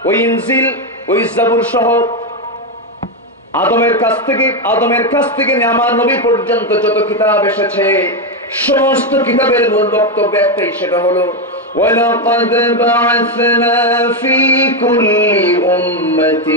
ওই ইনজিল ওই জাবুর সহ আদমের কাছ থেকে আদমের কাছ থেকে নিয়ে আমার নবী পর্যন্ত যত কিতাব এসেছে সমস্ত কিতাবের মূল বক্তব্য একটাই সেটা হলো ولقد بعثنا في كل أمة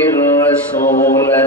رسولا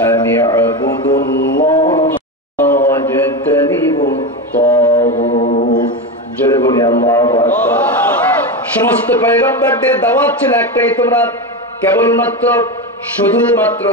أن اعبدوا الله واجتنبوا الطاغوت জোরে বলি আল্লাহু আকবার সমস্ত পয়গম্বরদের দাওয়াত ছিল একটাই তোমরা কেবলমাত্র শুধুমাত্র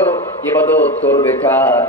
ইবাদত করবে কার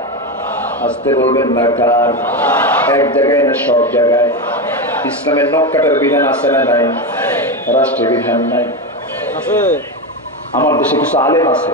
আসতে বলবেন না কার এক জায়গায় না সব জায়গায় ইসলামের নক্কাটার বিধান আছে না নাই রাষ্ট্রের বিধান নাই আছে আমার দেশে কিছু আলেম আছে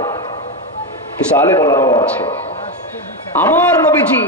কিছু আলেম ওলামাও আছে। আমার নবীজি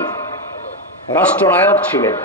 রাষ্ট্রনায়ক ছিলেন।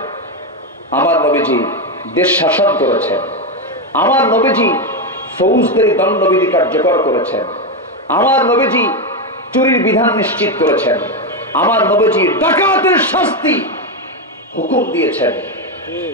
আমার নবীজি দেশ শাসন করেছেন। আমার নবীজি ফৌজদের দণ্ডবিধি কার্যকর করেছেন। আমার নবীজি চুরির বিধান নিশ্চিত করেছেন। আমার নবীজি ডাকাতের শাস্তি হুকুম দিয়েছেন।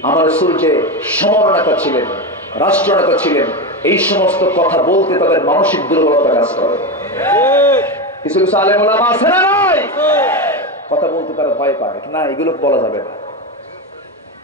আমার সূর্যে সমরনেতা ছিলেন, রাষ্ট্রনেতা ছিলেন, এই সমস্ত কথা বলতে তাদের মানসিক দুর্বলতা কাজ করে। কিছু কিছু আলেম ওলামা আছে না নাই? কথা বলতে তারা ভয় পায় না এগুলো বলা যাবে না।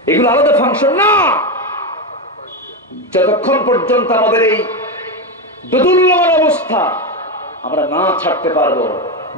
এগুলো আলাদা ফাংশন না। যতক্ষণ পর্যন্ত আমাদের এই দোদুল্যমান অবস্থা আমরা না ছাড়তে পারব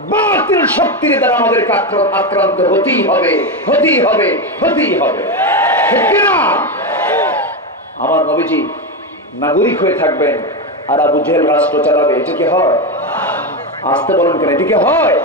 বাতিল শক্তির দ্বারা আমাদেরকে আক্র- আক্রান্ত হতেই হবে হতেই হবে হতেই হবে। ঠিক না আমার নবীজি নাগরিক হয়ে থাকবেন আর আবু জেহেল রাষ্ট্র চালাবে এটা কি হয়? আসতে বলেন কেন? এটা কি হয়?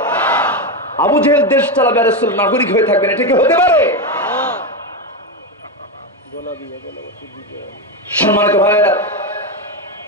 আবু জেহেল দেশ চালাবে আর রসুল নাগরিক হয়ে থাকবেন, এটা কি হতে পারে? সম্মানিত ভাইয়েরা,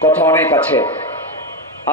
কথা অনেক আছে।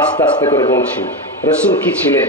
আস্তে আস্তে করে বলছি, রসুল কি ছিলেন?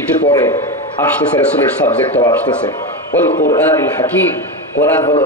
একটু পরে আসতেছে রসুলের সাবজেক্টও আসতেছে। ওল কোরআন হাকিম, কোরআন হলো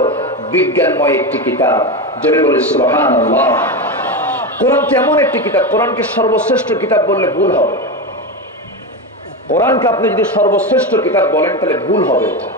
বিজ্ঞানময় একটি কিতাব। জোরে বলে সুবহান কোরআন এমন একটি কিতাব, কোরআনকে সর্বশ্রেষ্ঠ কিতাব বললে ভুল হবে। কোরআনকে আপনি যদি সর্বশ্রেষ্ঠ কিতাব বলেন, তাহলে ভুল হবে এটা।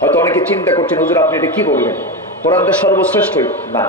হয়তো অনেকে চিন্তা করছেন, হুজুর, আপনি এটা কি বলবেন? তো সর্বশ্রেষ্ঠ না।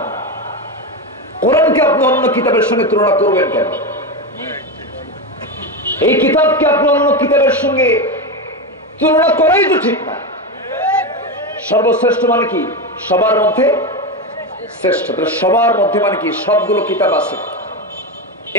কোরআনকে আপনি অন্য কিতাবের সঙ্গে তুলনা করবেন কেন? এই কিতাবকে আপনি অন্য কিতাবের সঙ্গে তুলনা করাই তো ঠিক না। সর্বশ্রেষ্ঠ মানে কি? সবার মধ্যে শ্রেষ্ঠ। সবার মধ্যে মানে কি? সবগুলো কিতাব আছে।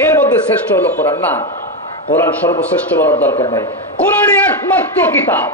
এর মধ্যে শ্রেষ্ঠ হলো কোরআন। না। কোরআন সর্বশ্রেষ্ঠ বলার দরকার নাই। কোরআনই একমাত্র কিতাব।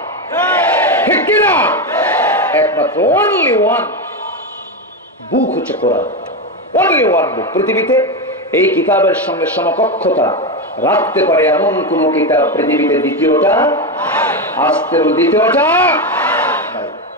ঠিক কিনা একমাত্র অনলি ওয়ান বুক হচ্ছে কোরআন। অনলি ওয়ান বুক পৃথিবীতে এই কিতাবের সঙ্গে সমকক্ষতা রাখতে পারে এমন কোন কিতাব পৃথিবীতে দ্বিতীয়টা আসতে দ্বিতীয়টা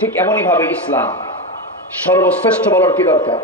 ঠিক এমনই ভাবে ইসলাম সর্বশ্রেষ্ঠ বলার কি দরকার?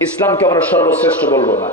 ইসলামকে আমরা সর্বশ্রেষ্ঠ বলব না।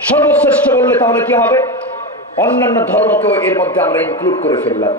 সর্বশ্রেষ্ঠ বললে তাহলে কি হবে? অন্যান্য ধর্মকেও এর মধ্যে আমরা ইনক্লুড করে ফেললাম।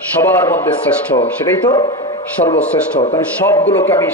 সবার মধ্যে শ্রেষ্ঠ, সেটাই তো সর্বশ্রেষ্ঠ। তাহলে সবগুলোকে আমি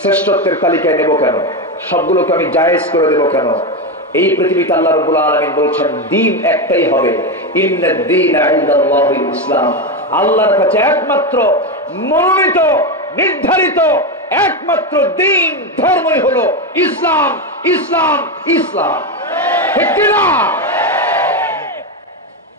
শ্রেষ্ঠত্বের তালিকায় নেব কেন? সবগুলোকে আমি জায়েজ করে দেব কেন? এই পৃথিবীতে আল্লাহ রবুল্লা আলমিন বলছেন, দিন একটাই হবে। ইসলাম। আল্লাহর কাছে একমাত্র মনোনীত, নির্ধারিত, একমাত্র দিন ধর্মই হলো ইসলাম ইসলাম ইসলাম। ঠিক না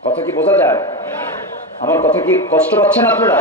কথা কি বোঝা যায়? আমার কথা কি কষ্ট পাচ্ছেন আপনারা?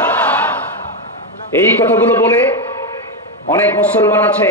এই কথাগুলো বলে অনেক মুসলমান আছে,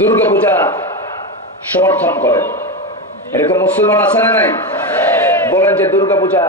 দুর্গাপূজা সমর্থন করে এরকম মুসলমান আছে না নাই? বলেন যে দুর্গাপূজা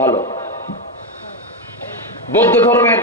ভালো। বৌদ্ধ ধর্মের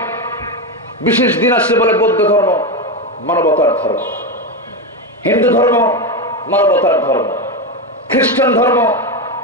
বিশেষ দিন আসছে বলে বৌদ্ধ ধর্ম মানবতার ধর্ম। হিন্দু ধর্ম মানবতার ধর্ম। খ্রিস্টান ধর্ম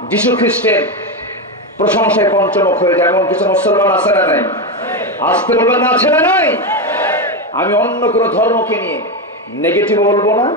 যিশু খ্রিস্টের প্রশংসায় পঞ্চমুখ হয়ে যায় এমন কিছু মুসলমান আছে না নাই? আসতে বলবেন না, আছে না নাই? আমি অন্য কোন ধর্মকে নিয়ে নেগেটিভ বলব না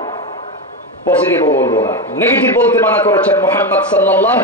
পজিটিভ বলব না। নেগেটিভ বলতে মানা করেছেন মোহাম্মদ সাল্লাহ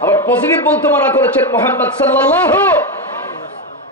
আবার পজিটিভ বলতে মানা করেছেন মোহাম্মদ সাল্লাহ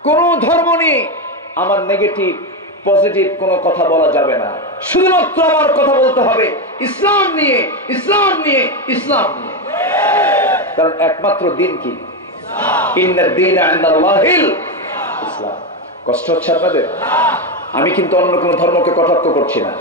কোন ধর্ম নিয়ে আমার নেগেটিভ পজিটিভ কোনো কথা বলা যাবে না। শুধুমাত্র আমার কথা বলতে হবে। ইসলাম নিয়ে ইসলাম নিয়ে ইসলাম নিয়ে। কারণ একমাত্র দিন কি? ইসলাম। কষ্ট হচ্ছে আপনাদের? আমি কিন্তু অন্য কোনো ধর্মকে কটাক্ষ করছি না।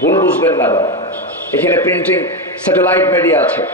ভুল বুঝবেন না। এখানে প্রিন্টিং স্যাটেলাইট মিডিয়া আছে।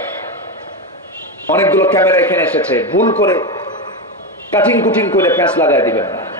অনেকগুলো ক্যামেরা এখানে এসেছে। ভুল করে কাটিং কুটিং করে প্যাঁচ লাগাই দিবেন না।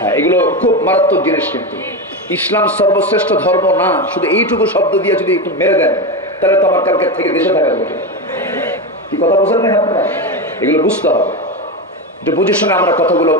হ্যাঁ এগুলো খুব মারাত্মক জিনিস কিন্তু। ইসলাম সর্বশ্রেষ্ঠ ধর্ম না, শুধু এইটুকু শব্দ দিয়ে যদি একটু মেরে দেন, তাহলে তো আমার কালকে থেকে দেশে থাকা কঠিন কি কথা বোঝেন না আপনারা? এগুলো বুঝতে হবে। একটু বুঝের সঙ্গে আমরা কথাগুলো,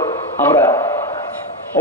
আমরা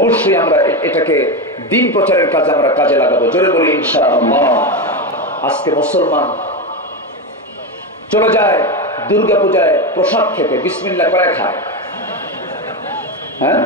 অবশ্যই আমরা এটাকে দিন প্রচারের কাজে আমরা কাজে লাগাবো। জোরে বলি, ইনশাআল্লাহ। আজকে মুসলমান চলে যায় দুর্গা পূজায় প্রসাদ খেতে বিসমিল্লা করে খায়। হ্যাঁ?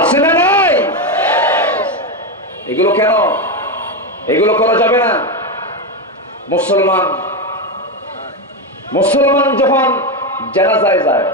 আছে না নাই? এগুলো কেন? এগুলো করা যাবে না। মুসলমান মুসলমান যখন জানাজায় যায়,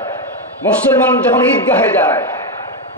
মুসলমান যখন ঈদগাহে যায়,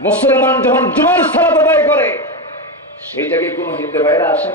মুসলমান যখন জুমার সালাত আদায় করে, সেই জায়গায় কোন হিন্দু ভাইরা আসে?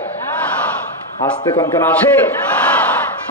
আসতে কোন কেন আসে?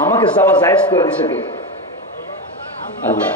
আমাকে যাওয়া জায়েজ করে দিছে কে? আল্লাহ।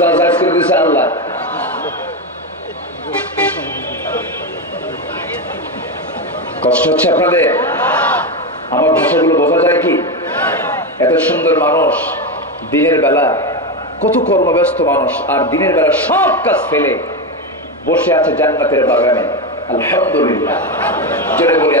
যাওয়া জায়েজ করে দিছে আল্লাহ। কষ্ট হচ্ছে আপনাদের? আমার ভাষাগুলো বোঝা যায় কি? এত সুন্দর মানুষ, দিনের বেলা কত কর্মব্যস্ত মানুষ, আর দিনের বেলা সব কাজ ফেলে বসে আছে জান্নাতের বাগানে। আলহামদুলিল্লাহ।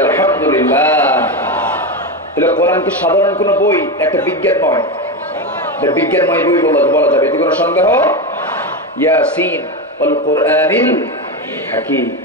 আলহামদুলিল্লাহ। কোরআন কি সাধারণ কোনো বই, একটা বিজ্ঞানময় এটা বিজ্ঞানময় বই বলা বলা যাবে। এতে কোনো সন্দেহ? ইয়াসিন অল কোরআনিল হাকিম।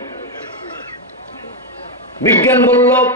বিজ্ঞান বলল,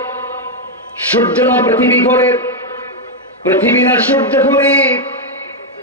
সূর্য না পৃথিবী ঘরে? পৃথিবী না সূর্য ঘরে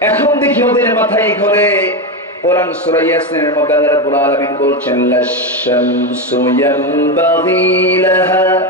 এখন দেখি ওদের মাথায় ঘরে। কোরআন সূরা ইয়াসিনের মধ্যে আল্লাহ রাব্বুল আলামিন বলছেন লাশ-শামসু ইয়ানবাগি লাহা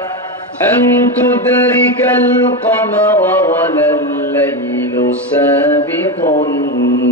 আন তুদরিকাল কমারা ওয়ালাল লাইলু সাবিকুন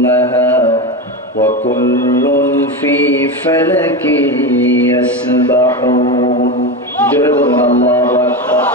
নাহার وكل في فلك يسبحون জোরে বলুন আল্লাহু আকবার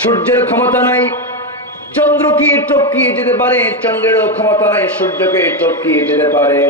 সূর্যের ক্ষমতা নাই চন্দ্রকে টপকিয়ে যেতে পারে চন্দ্রেরও ক্ষমতা নাই সূর্যকে টপকিয়ে যেতে পারে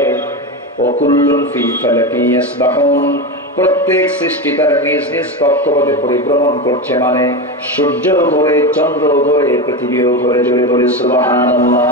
অকুল্লুন ফি ফালাকি ইয়াসবাহুন প্রত্যেক সৃষ্টি তার নিজ নিজ কক্ষপথে পরিভ্রমণ করছে মানে সূর্য ঘরে চন্দ্র ঘরে পৃথিবীও ঘরে জুড়ে বলে সুবহানাল্লাহ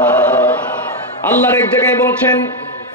আল্লাহর এক জায়গায় বলছেন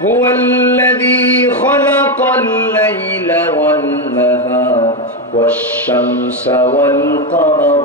هو الذي خلق الليل والنهار والشمس والقمر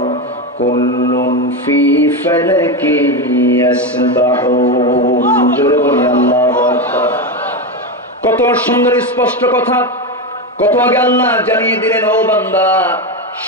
كل في فلك يسبحون جربني الله أكبر কত সুন্দর স্পষ্ট কথা কত আগে আল্লাহ জানিয়ে দিলেন, ও বান্দা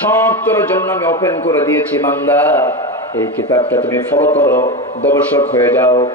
সব তোর জন্য আমি ওপেন করে দিয়েছি, বান্দা। এই কিতাবটা তুমি ফলো করো, গবেষক হয়ে যাও।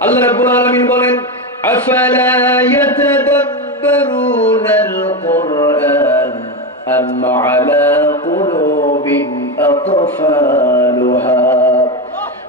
আল্লাহ রাব্বুল আলামিন বলেন, আফালা ইয়াতাদাব্বারুনা আল-কুরআন আম আলা কুলুবিন আকফালুহা?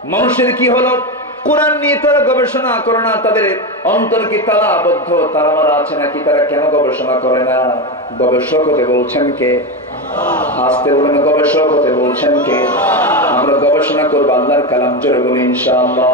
মানুষের কি হলো? কোরআন নিয়ে তারা গবেষণা করে না, তাদের অন্তর কি তারা আবদ্ধ? তারা মারা আছে নাকি? তারা কেন গবেষণা করে না? গবেষক হতে বলছেন কে? আসতে বলেন, গবেষক হতে বলছেন কে? আমরা গবেষণা করব, আল্লাহর কালাম জোরে বলি ইনশাআল্লাহ।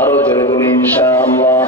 আরও জোরে বলি ইনশাআল্লাহ।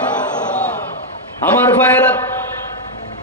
আমার ভাইয়েরা,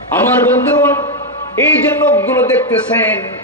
আমার বন্ধুগণ, এই যে নখগুলো দেখতেছেন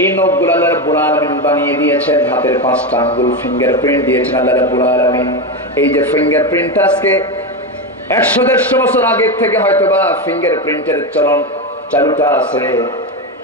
এই নখগুলো আল্লাহ রাব্বুল আলামিন বানিয়ে দিয়েছেন। হাতের পাঁচটা আঙ্গুল ফিঙ্গারপ্রিন্ট দিয়েছেন আল্লাহ রাব্বুল আলামিন। এই যে ফিঙ্গারপ্রিন্ট আজকে, একশো দেড়শো বছর আগের থেকে হয়তো বা ফিঙ্গারপ্রিন্টের চলন চালুটা আছে।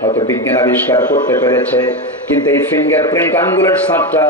হয়তো বিজ্ঞান আবিষ্কার করতে পেরেছে, কিন্তু এই ফিঙ্গারপ্রিন্ট আঙ্গুলের সাপটা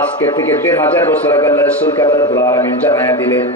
আজকে থেকে দেড় হাজার বছর আগে আল্লাহ রসুল কাবার আলমিন জানাইয়া দিলেন।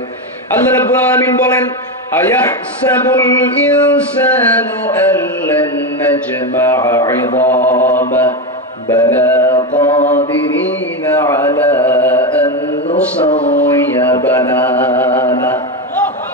আল্লাহ রাব্বুল আলামিন বলেন أيحسب الإنسان أن لن نجمع عظامه بلى قادرين على أن نسوي بنانه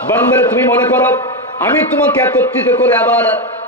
বান্দারে তুমি মনে করো আমি তোমাকে একত্রিত করে আবার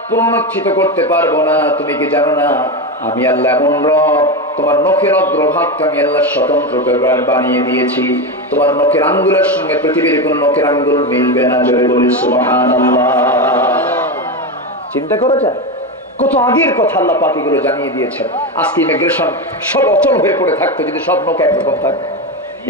পুনরুচ্ছিত করতে পারবো না তুমি কি জানো না আমি আল্লাহ এমন রব, তোমার নখের অগ্রভাগকে আমি আল্লাহ স্বতন্ত্র করে বানিয়ে দিয়েছি। তোমার নখের আঙ্গুলের সঙ্গে পৃথিবীর কোন নখের আঙ্গুল মিলবে না, জোরে বলি সুবহানাল্লাহ। চিন্তা যায়? কত আগের কথা আল্লাহ পাক এগুলো জানিয়ে দিয়েছেন। আজকে ইমিগ্রেশন সব অচল হয়ে পড়ে থাকতো, যদি সব নখ একরকম থাকতো।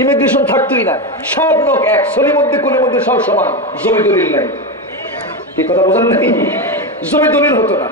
ইমিগ্রেশন থাকতোই না, সব লোক এক সলির মধ্যে, কোলের মধ্যে সব সমান। জমি দলিল নাই। কি কথা বোঝেন নাই? জমি দলিল হতো না।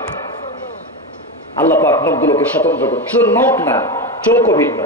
আল্লাহ পাক নখগুলোকে স্বতন্ত্র করে শুধু নখ না, চোখও ভিন্ন,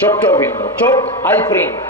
চোখটাও ভিন্ন, চোখ আই প্রিন্ট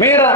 মেয়েরা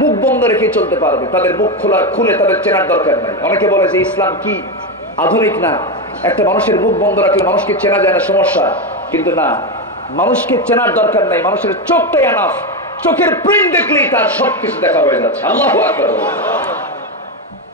মুখ বন্ধ রেখে চলতে পারবে, তাদের মুখ খোলা, খুলে তাদের চেনার দরকার নাই। অনেকে বলে যে ইসলাম কি? আধুনিক না। একটা মানুষের মুখ বন্ধ রাখলে মানুষকে চেনা যায় না, সমস্যা। কিন্তু না, মানুষকে চেনার দরকার নাই, মানুষের চোখটাই আনাফ চোখের প্রিন্ট দেখলেই তার সবকিছু দেখা হয়ে যাচ্ছে। আল্লাহ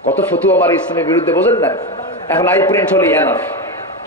কত ফতু আমার ইসলামের বিরুদ্ধে, বোঝেন না? এখন আই প্রিন্ট হলেই আনাফ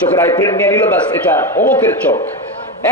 চোখের আই প্রিন্ট নিয়ে নিল ব্যাস এটা অমুকের চোখ।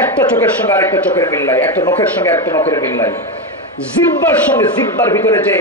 একটা চোখের সঙ্গে আরেকটা চোখের মিল নাই একটা নখের সঙ্গে একটা নখের মিল নাই। জিব্বার সঙ্গে জিব্বার ভিতরে যে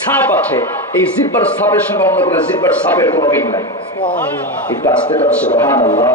সাপ আছে এই জিব্বার সাপের সঙ্গে অন্য কোনো জিব্বার সাপের কোনো মিল নাই। একটু আসতে পারে সুবহান আল্লাহ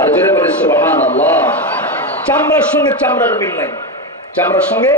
আর জোরে বলে সুবহান আল্লাহ চামড়ার সঙ্গে চামড়ার মিল নাই। চামড়ার সঙ্গে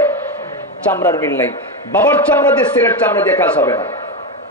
চামড়ার মিল নাই। বাবার চামড়া দিয়ে ছেলের চামড়া দিয়ে কাজ হবে না।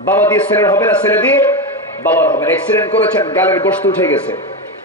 বাবা দিয়ে ছেলের হবে না ছেলে দিয়ে বাবার হবে না অ্যাক্সিডেন্ট করেছেন, গালের গোস্ত উঠে গেছে।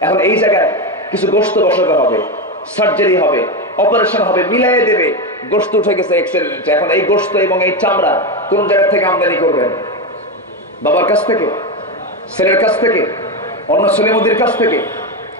এখন এই জায়গায় কিছু গোস্ত বসাতে হবে সার্জারি হবে অপারেশন হবে, মিলাইয়ে দেবে গোস্ত উঠে গেছে অ্যাক্সিডেন্ট এখন এই গোস্ত এবং এই চামড়া কোন জায়গা থেকে আমদানি করবেন? বাবার কাছ থেকে? ছেলের কাছ থেকে? অন্য ছেলে মদির কাছ থেকে?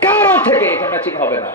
কারও থেকে এটা ম্যাচিং হবে না।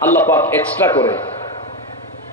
আল্লাহ পাক এক্সট্রা করে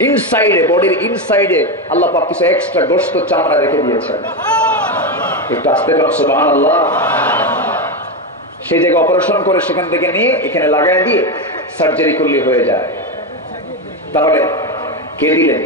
ইনসাইডে বডির ইনসাইডে আল্লাহ পাক কিছু এক্সট্রা গোস্ত চামড়া রেখে দিয়েছেন। একটু আসতে পারো সুবাহ আল্লাহ সেই জায়গায় অপারেশন করে সেখান থেকে নিয়ে এখানে লাগাই দিয়ে সার্জারি করলে হয়ে যায়। তাহলে কে দিলেন?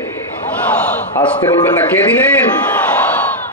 আসতে বলবেন না, কে দিলেন?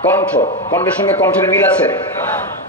কণ্ঠ, কণ্ঠের সঙ্গে কণ্ঠের মিল আছে?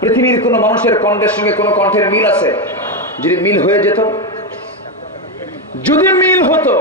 পৃথিবীর কোন মানুষের কণ্ঠের সঙ্গে কোন কণ্ঠের মিল আছে? যদি মিল হয়ে যেত? যদি মিল হতো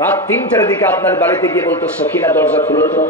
রাত তিনটার দিকে আপনার বাড়িতে গিয়ে বলতো, সখিনা, দরজা খুলো তো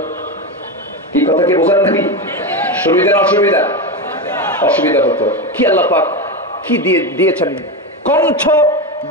কি কথা কি বোঝার নাকি সুবিধা, অসুবিধা? অসুবিধা হতো। কি আল্লাহ পাক, কি দিয়ে দিয়েছেন? কণ্ঠ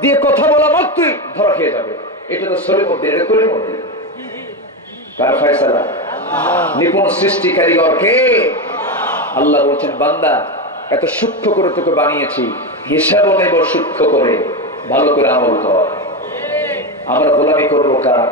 দিয়ে কথা বলা মাত্রই ধরা খেয়ে যাবে। এটা তো শরীর মধ্যে করে মধ্যে। ফয়সালা? নিপুণ সৃষ্টি কারিগর কে? আল্লাহ বলছেন, বান্দা, এত সূক্ষ্ম করে তোকে বানিয়েছি। হিসাব নেব সূক্ষ্ম করে। ভালো করে আমল কর। আমরা গোলামি করব কার?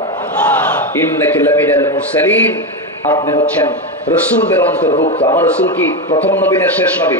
আপনি হচ্ছেন রসুলদের অন্তর্ভুক্ত। আমার রসুল কি প্রথম নবীনের শেষ নবী?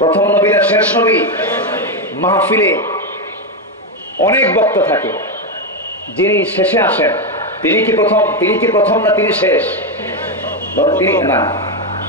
প্রথম নবীনের শেষ নবী? মাহফিলে অনেক বক্তা থাকে। যিনি শেষে আসেন, তিনি কি প্রথম, তিনি কি প্রথম না তিনি শেষ? তিনি না,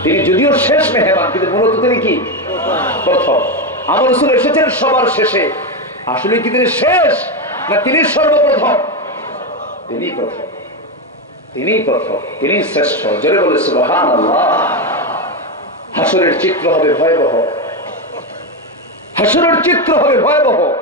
তিনি যদিও শেষ মেহমান, কিন্তু মূলত তিনি কি? প্রথম। আমার রসুল এসেছেন সবার শেষে। আসলে কি তিনি শেষ? না, তিনি সর্বপ্রথম। তিনি প্রথম। তিনি প্রথম। তিনি শ্রেষ্ঠ। জোরে বলে সুবহান আল্লাহ হাসরের চিত্র হবে ভয়াবহ। হাসরের চিত্র হবে ভয়াবহ।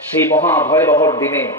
সেই মহা ভয়াবহর দিনে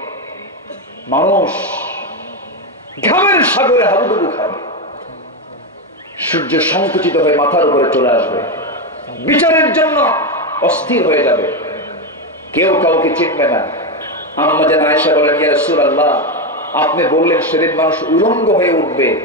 মানুষ ঘামের সাগরে হাবুডুবু খাবে সূর্য সংকুচিত হয়ে মাথার উপরে চলে আসবে। বিচারের জন্য অস্থির হয়ে যাবে। কেউ কাউকে চিনবে না। যেন আয়সা বলেন ইয়া রাসূলুল্লাহ, আপনি বললেন সেদিন মানুষ উলঙ্গ হয়ে উঠবে।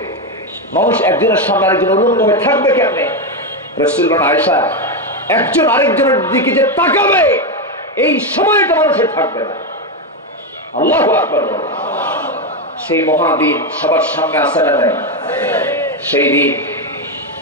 মানুষ একজনের সামনে আরেকজন উলঙ্গ হয়ে থাকবে কেমনে? রসুল আয়সা একজন আরেকজনের দিকে যে তাকাবে, এই সময়টা মানুষের থাকবে না। আল্লাহ। সেই মহাদিন সবার সামনে আসে না নাই? সেই দিন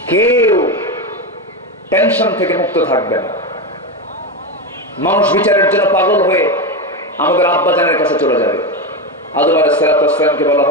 কেউ টেনশন থেকে মুক্ত থাকবে না। মানুষ বিচারের জন্য পাগল হয়ে আমাদের আব্বাজানের কাছে চলে যাবে। আদম আলাইসালামকে বলা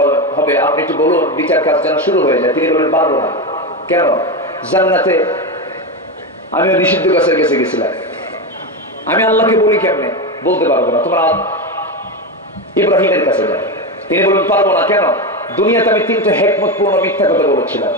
হবে- আপনি একটু বলুন, বিচার কাজ যেন শুরু হয়ে যায়। তিনি বলেন পারব না। কেন? জান্নাতে আমিও নিষিদ্ধ কাছে গেছে গেছিলাম। আমি আল্লাহকে বলি কেমনে? বলতে পারব না। তোমরা ইব্রাহিমের কাছে যায় তিনি বলবেন পারব না। কেন? দুনিয়াতে আমি তিনটে হেকমত পূর্ণ মিথ্যা কথা বলেছিলাম।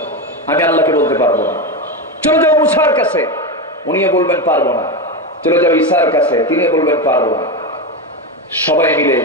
আমি আল্লাহকে বলতে পারব না। চলে যাও মুসার কাছে। উনিও বলবেন, পারব না। চলে যাও ঈসার কাছে। তিনিও বলবেন, পারব না। সবাই মিলে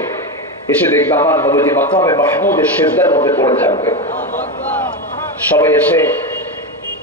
এসে দেখবে আমার নবজি মাকামে মাহমুদের শেষদার মধ্যে পড়ে থাকবে। সবাই এসে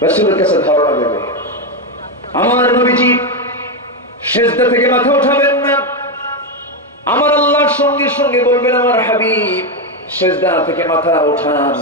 রসুলের কাছে ধারণা দেবে। আমার নবীজি শেষদা থেকে মাথা উঠাবেন না। আমার আল্লাহর সঙ্গে সঙ্গে বলবেন, আমার হাবিব শেষদা থেকে মাথা ওঠান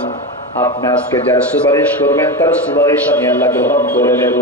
আপনি আজকে যার সুপারিশ করবেন, তার সুপারিশ আমি আল্লাহ গ্রহণ করে নেব।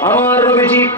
আমার নবীজি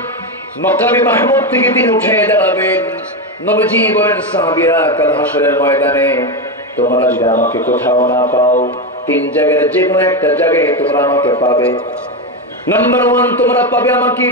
মকামে মাহমুদ থেকে তিনি উঠে দাঁড়াবেন। নবীজি সাহাবিরা কাল হাসরের ময়দানে তোমরা যদি আমাকে কোথাও না পাও, তিন জায়গায় যে কোনো একটা জায়গায় তোমরা আমাকে পাবে। নাম্বার ওয়ান তোমরা পাবে আমাকে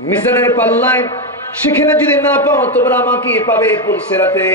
মিজানের পাল্লায়। সেখানে যদি না পাও, তোমরা আমাকে পাবে পুলসেরাতে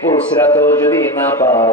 পুলসেরাতেও যদি না পাও,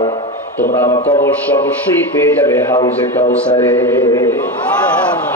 তোমরা আমাকে অবশ্য অবশ্যই পেয়ে যাবে হাউজে কাউসারে।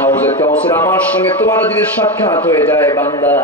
হাউজে কাউসার আমার সঙ্গে তোমার যদি সাক্ষাৎ হয়ে যায় বান্দা,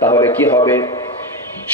তাহলে কি হবে?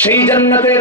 সেই জান্নাতের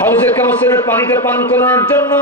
হাউজে কাউসারের পানিটা পান করার জন্য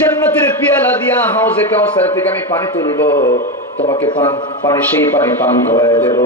জান্নাতের পিয়ালা দিয়া হাউজে কাউসার থেকে আমি পানি তুলবো। তোমাকে পান, পানি সেই পানি পান করায় দেব।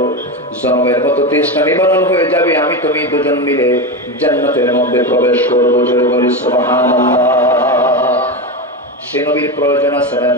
জন্মের মতো তৃষ্ণা নিবারণ হয়ে যাবে, আমি তুমি দুজন মিলে জান্নাতের মধ্যে প্রবেশ করব সে নবীর প্রয়োজন আছে না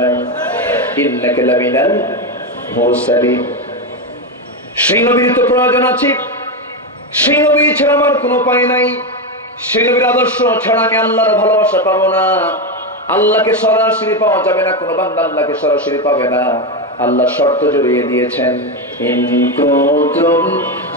সেই নবীর তো প্রয়োজন আছে। সেই নবী ছাড়া আমার কোনো উপায় নাই সে নবীর আদর্শ ছাড়া আমি আল্লাহর ভালোবাসা পাবো না আল্লাহকে সরাসরি পাওয়া যাবে না কোনো বান্দা আল্লাহকে সরাসরি পাবে না আল্লাহ শর্ত জড়িয়ে দিয়েছেন ইন কুনতুম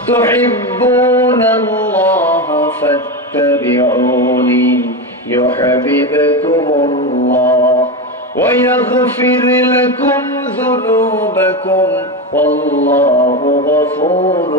তুহিব্বুনাল্লাহ ফাত্তাবিউনি ইউহিব্বুকুমুল্লাহ ويغفر لكم ذنوبكم والله غفور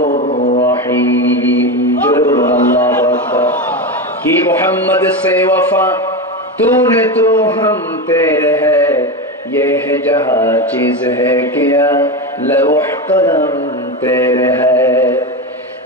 رحيم جل الله أكبر कि मोहम्मद से वफा तूने तो हम तेरे है ये है जहाँ चीज है क्या लौह कलम तेरे है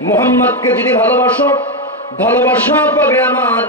মোহাম্মদকে যদি ভালোবাসো ভালোবাসা পাবে আমার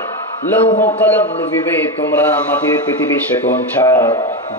লৌহ কলম লুবিবে তোমরা মাটির পৃথিবী সেকোন ছাড়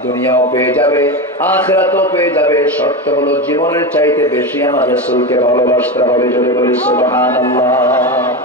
দুনিয়াও পেয়ে যাবে, আখরাতও পেয়ে যাবে। শর্ত হলো জীবনের চাইতে বেশি আমার রসুলকে ভালোবাসতে হবে যদি বলি সুবহানাল্লাহ।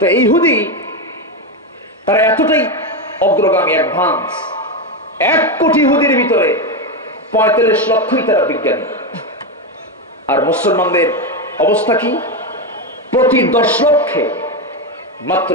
তো এই হুদি তারা এতটাই অগ্রগামী, অ্যাডভান্স। এক কোটি হুদির ভিতরে পঁয়তাল্লিশ লক্ষই তারা বিজ্ঞানী। আর মুসলমানদের অবস্থা কি? প্রতি দশ লক্ষে মাত্র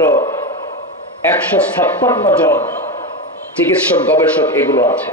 একশো ছাপ্পান্ন জন চিকিৎসক, গবেষক এগুলো আছে।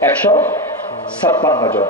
একশো ছাপ্পান্ন জন।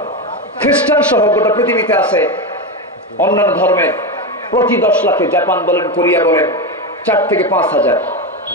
খ্রিস্টান সহ গোটা পৃথিবীতে আছে অন্যান্য ধর্মের প্রতি দশ লাখে, জাপান বলেন, কোরিয়া বলেন, চার থেকে পাঁচ হাজার।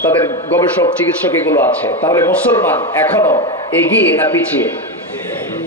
তাদের গবেষক, চিকিৎসক এগুলো আছে। তাহলে মুসলমান এখনও এগিয়ে না পিছিয়ে?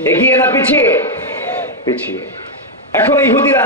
এগিয়ে না পিছিয়ে? পিছিয়ে। এখন ইহুদিরা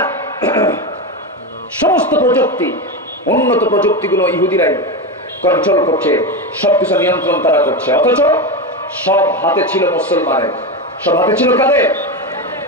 সমস্ত প্রযুক্তি, উন্নত প্রযুক্তিগুলো ইহুদিরাই কন্ট্রোল করছে, সবকিছু নিয়ন্ত্রণ তারা করছে। অথচ সব হাতে ছিল মুসলমানের। সব হাতে ছিল কাদের?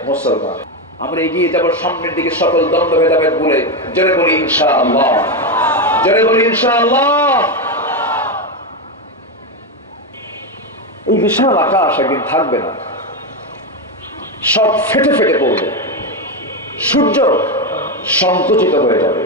মুসলমান। আমরা এগিয়ে যাব সামনের দিকে সকল দ্বন্দ্ব, ভেদাভেদ বলে জোরে বলি ইনশা আল্লাহ বলি ইনশা আল্লাহ এই বিশাল আকাশ একদিন থাকবে না। সব ফেটে ফেটে পড়বে। সূর্য সংকুচিত হয়ে যাবে।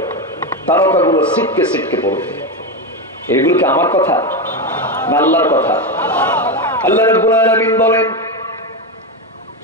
তারকাগুলো সিটকে সিটকে পড়বে। এগুলো কি আমার কথা না আল্লাহর কথা আল্লাহ রাব্বুল আলামিন বলেন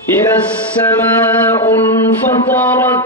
إذا السماء انفطرت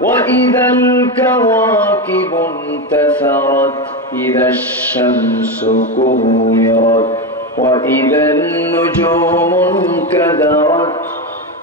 وإذا الكواكب انتثرت إذا الشمس كورت وإذا النجوم انكدرت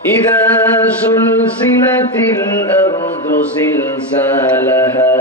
إذا سلسلت الأرض زلزالها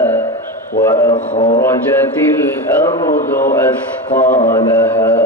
وأخرجت الأرض أثقالها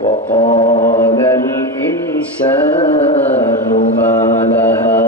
وقال الإنسان ما لها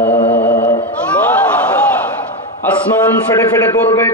আসমান ফেটে ফেটে পড়বে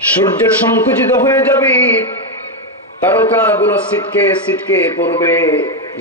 সূর্য সংকুচিত হয়ে যাবে তারকাগুলো সিটকে সিটকে পড়বে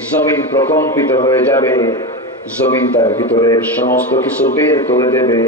জমিন প্রকম্পিত হয়ে যাবে জমিন তার ভিতরের সমস্ত কিছু বের করে দেবে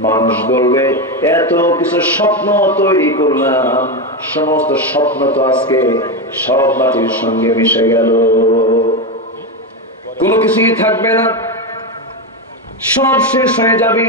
মানুষ বলবে এত কিছু স্বপ্ন তৈরি করলাম সমস্ত স্বপ্ন তো আজকে সব মাটির সঙ্গে মিশে গেল কোনো কিছুই থাকবে না সব শেষ হয়ে যাবে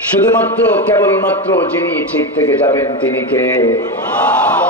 শুধুমাত্র কেবলমাত্র যিনি ঠিক থেকে যাবেন তিনি কে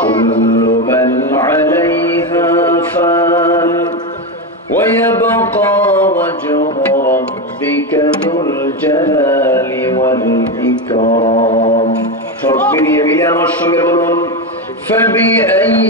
কুল্লু মান আলাইহা ফান ويبقى وجه ربك ذو الجلال والإكرام ঠোঁটবিনি এবিনি আমার সঙ্গে বলুন فبأي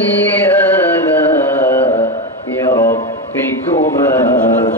آلاء ربكما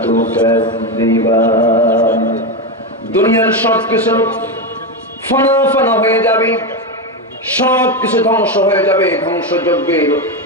تكذبان দুনিয়ার সব কিছু ফানা ফানা হয়ে যাবে সব কিছু ধ্বংস হয়ে যাবে ধ্বংসযজ্ঞে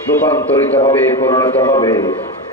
রূপান্তরিত হবে পরিণত হবে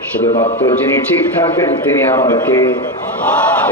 শুধুমাত্র যিনি ঠিক থাকবেন, তিনি আমাকে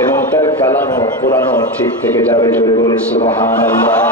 এবং তার কালানো পুরানো ঠিক থেকে যাবে জোরে বলে সুবহানাল্লাহ।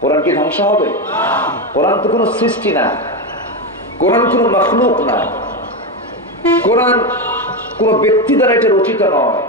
কোরআন কি ধ্বংস হবে? কোরআন তো কোনো সৃষ্টি না, কোরআন কোনো মখলুক না। কোরআন কোন ব্যক্তি দ্বারা এটা রচিত নয়।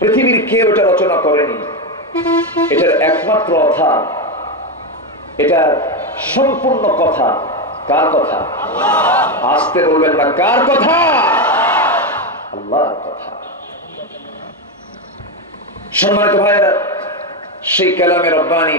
পৃথিবীর কেউ এটা রচনা করেনি। এটার একমাত্র অথা এটা সম্পূর্ণ কথা। কার কথা? আসতে বলবেন না, কার কথা? আল্লাহর কথা। সম্মানিত ভাইয়েরা, সেই কালামের রব্বানি,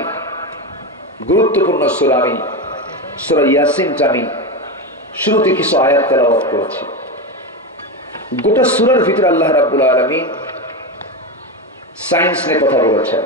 গুরুত্বপূর্ণ সুরা আমি, সুরা ইয়াসিনটা আমি শুরুতে কিছু আয়াত তেলাওয়াত করেছি। গোটা সুরার ভিতরে আল্লাহ রাব্বুল আলমী সায়েন্স নিয়ে কথা বলেছেন।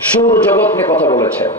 সৌর জগৎ নিয়ে কথা বলেছেন।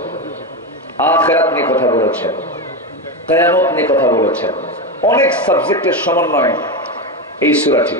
আখেরাত নিয়ে কথা বলেছেন, কেয়ামত নিয়ে কথা বলেছেন। অনেক সাবজেক্টের সমন্বয় এই সুরাটি।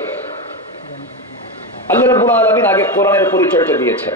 আল্লাহ রাব্বুল আলামিন আগে কোরআনের পরিচয়টা দিয়েছেন।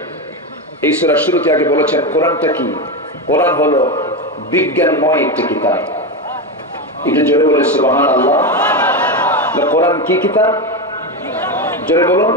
এই সুরার শুরুতে আগে বলেছেন, কোরআনটা কি? কোরআন হলো বিজ্ঞানময় একটি কিতাব। একটু জোরে বলে সুবহান আল্লাহ কোরআন কি কিতাব? জোরে বলুন।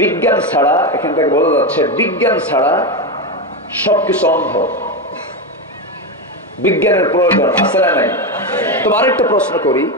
বিজ্ঞান ছাড়া, এখান থেকে বলা যাচ্ছে, বিজ্ঞান ছাড়া সবকিছু অন্ধ। বিজ্ঞানের প্রয়োজন, আছে না নাই? তো আরেকটা প্রশ্ন করি।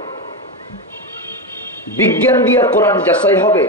বিজ্ঞান দিয়ে কোরআন যাচাই হবে,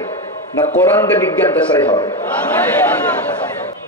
না কোরআন দিয়ে বিজ্ঞান যাচাই হবে?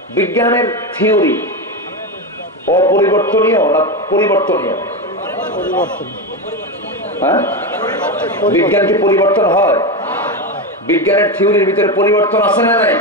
বিজ্ঞানের থিওরি অপরিবর্তনীয় না পরিবর্তনীয়? হ্যাঁ? বিজ্ঞান কি পরিবর্তন হয়? বিজ্ঞানের থিওরির ভিতরে পরিবর্তন আছে না নাই?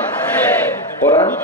কোরআন?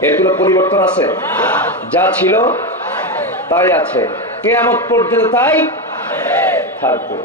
এগুলো পরিবর্তন আছে? যা ছিল, তাই আছে। কেয়ামত পর্যন্ত তাই থাকবে।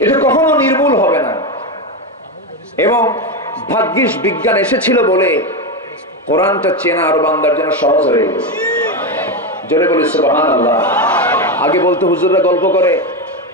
এটা কখনো নির্মূল হবে না। এবং ভাগ্যিস বিজ্ঞান এসেছিল বলে কোরআনটা চেনা আর বান্দার জন্য সহজ হয়ে গেছে। জোরে বলি সুবহান আল্লাহ আগে বলতে হুজুররা গল্প করে,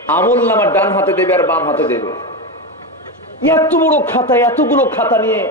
আমল নামার ডান হাতে দেবে আর বাম হাতে দেবে। এত বড় খাতা, এতগুলো খাতা নিয়ে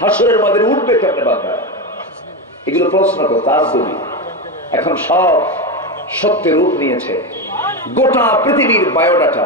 হাসরের মাদের উঠবে কেমনে বান্দা এগুলো প্রশ্ন করো তাজগুলি এখন সব সত্যের রূপ নিয়েছে। গোটা পৃথিবীর বায়োডাটা।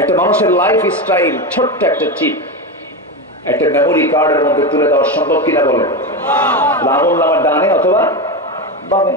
একটা মানুষের লাইফ স্টাইল ছোট্ট একটা চিপ একটা মেমোরি কার্ডের মধ্যে তুলে দেওয়া সম্ভব কিনা বলেন? আমল নামার ডানে অথবা বামে?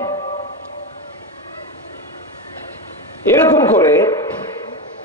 এরকম করে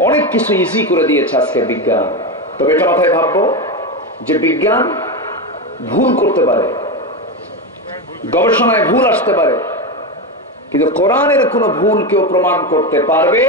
অনেক কিছু ইজি করে দিয়েছে আজকে বিজ্ঞান। তবে এটা মাথায় ভাববো যে বিজ্ঞান ভুল করতে পারে, গবেষণায় ভুল আসতে পারে, কিন্তু কোরআনের কোনো ভুল কেউ প্রমাণ করতে পারবে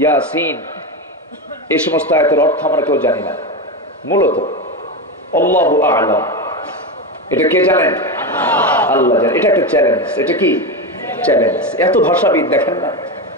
ইয়াসিন, এই সমস্ত আয়তের অর্থ আমরা কেউ জানি না। মূলত, আল্লাহ আলাম। এটা কে জানেন? আল্লাহ জানেন। এটা একটা চ্যালেঞ্জ এটা কি? চ্যালেঞ্জ এত ভাষাবিদ দেখেন না।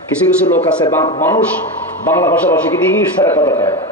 কিছু কিছু লোক আছে, মানুষ বাংলা ভাষাভাষী কিন্তু ইংলিশ ছাড়া কথা কয় না।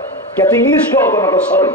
ইংলিশ কোনো সরি।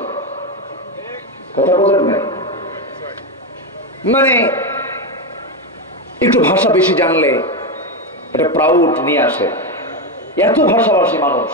কথা বলেন না। মানে একটু ভাষা বেশি জানলে এটা প্রাউড নিয়ে আসে। এত ভাষাভাষী মানুষ,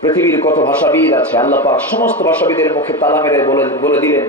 পৃথিবীর কত ভাষাবিদ আছে, আল্লাহ পাক সমস্ত ভাষাবিদের মুখে তালা মেরে বলে দিলেন।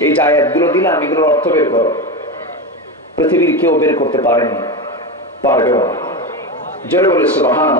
এই যে আয়াতগুলো দিলাম, এগুলোর অর্থ বের করো। পৃথিবীর কেউ বের করতে পারেনি, পারবেও না। জোরে বলে সুবহান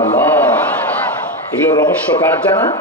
এগুলো রহস্য কার জানা?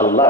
আল্লাহ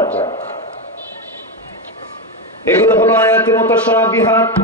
এগুলো হলো আয়াতে মুতাশাবিহাত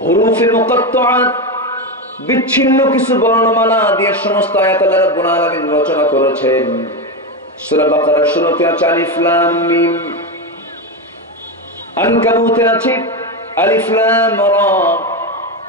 হুরুফে মুকাত্তাআত বিচ্ছিন্ন কিছু বর্ণমালা দিয়ে সমস্ত আয়াত আল্লাহ রচনা করেছেন।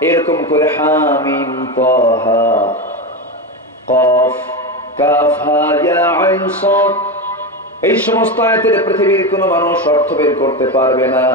এরকম করে হামিম কফ এই সমস্ত আয়াতের পৃথিবীর কোনো মানুষ অর্থ বের করতে পারবে না।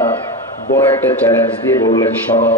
বড় একটা চ্যালেঞ্জ দিয়ে বললেন, শোনো,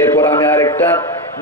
এরপর আমি আরেকটা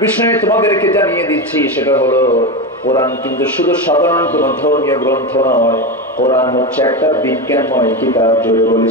বিষয় তোমাদেরকে জানিয়ে দিচ্ছি, সেটা হলো, কোরআন কিন্তু শুধু সাধারণ কোন ধর্মীয় গ্রন্থ নয়, কোরআন হচ্ছে একটা বিজ্ঞানময় কিতাব, জোরে বলি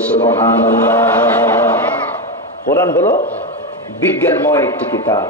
কোরআন হলো বিজ্ঞানময় একটি কিতাব।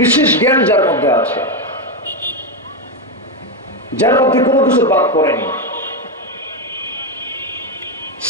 বিশেষ জ্ঞান যার মধ্যে আছে। যার মধ্যে কোনো কিছু বাদ পড়েনি।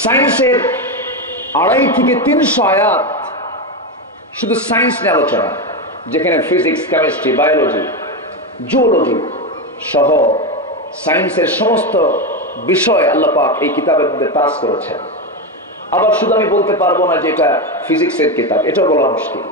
সায়েন্সের আড়াই থেকে তিনশো আয়াত শুধু সায়েন্স নিয়ে আলোচনা, যেখানে ফিজিক্স, কেমিস্ট্রি, বায়োলজি, জুওলজি সহ সায়েন্সের সমস্ত বিষয় আল্লাহ পাক এই কিতাবের মধ্যে টাচ করেছেন। আবার শুধু আমি বলতে পারব না যে এটা ফিজিক্সের কিতাব, এটাও বলা মুশকিল।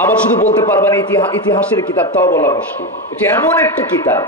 আবার শুধু বলতে পারব না, ইতিহা- ইতিহাসের কিতাব, তাও বলা মুশকিল। এটা এমন একটা কিতাব,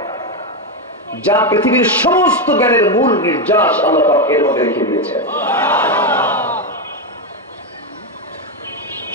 যা পৃথিবীর সমস্ত জ্ঞানের মূল নির্যাস আল্লাহ এর মধ্যে রেখে দিয়েছেন।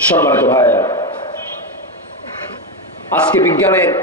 সম্মানিত ভাইয়েরা, আজকে বিজ্ঞানের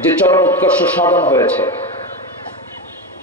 যে চরম উৎকর্ষ সাধন হয়েছে,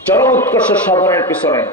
চরম উৎকর্ষ সাধনের পিছনে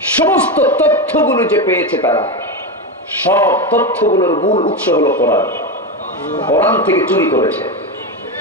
সমস্ত তথ্যগুলো যে পেয়েছে তারা, সব তথ্যগুলোর মূল উৎস হলো কোরআন। কোরআন থেকে চুরি করেছে।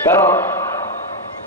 কারণ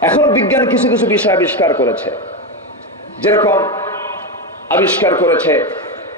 এখন বিজ্ঞান কিছু কিছু বিষয় আবিষ্কার করেছে। যেরকম আবিষ্কার করেছে,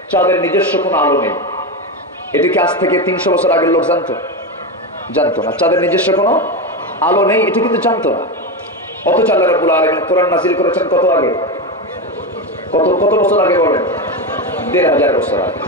চাঁদের নিজস্ব কোনো আলো নেই। এটিকে আজ থেকে তিনশো বছর আগের লোক জানতো? জানতো না। চাঁদের নিজস্ব কোনো আলো নেই, এটি কিন্তু জানতো না। অথচ আল্লাহ রাব্বুল আলামিন কোরআন নাজিল করেছেন কত আগে? কত কত বছর আগে বলেন? দেড় হাজার বছর আগে।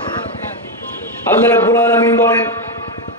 আল্লাহ রাব্বুল আলামিন বলেন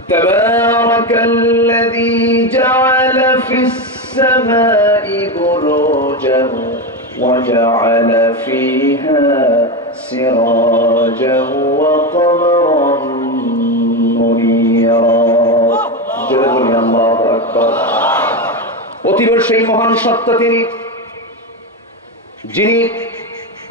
تبارك الذي جعل في السماء بروجا وجعل فيها سراجا وقمرا منيرا جل الله أكبر অতীব সেই مهان সত্তা তিনি যিনি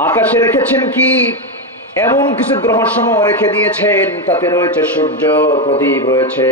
আকাশে রেখেছেন কি এমন কিছু গ্রহ সমূহ রেখে দিয়েছেন, তাতে রয়েছে সূর্য, প্রদীপ রয়েছে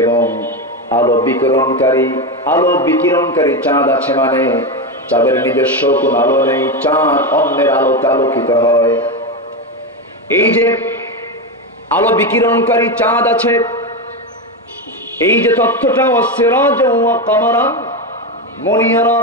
এবং আলো বিকিরণকারী আলো বিকিরণকারী চাঁদ আছে মানে চাঁদের নিজস্ব কোন আলো নেই, চাঁদ অন্যের আলোতে আলোকিত হয়। এই যে আলো বিকিরণকারী চাঁদ আছে, এই যে তথ্যটা অসিরাজ কামারা মনিয়ারা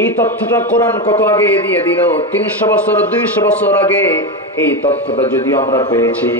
এই তথ্যটা কোরআন কত আগে দিয়ে দিল? তিনশো বছর, দুইশো বছর আগে? এই তথ্যটা যদিও আমরা পেয়েছি,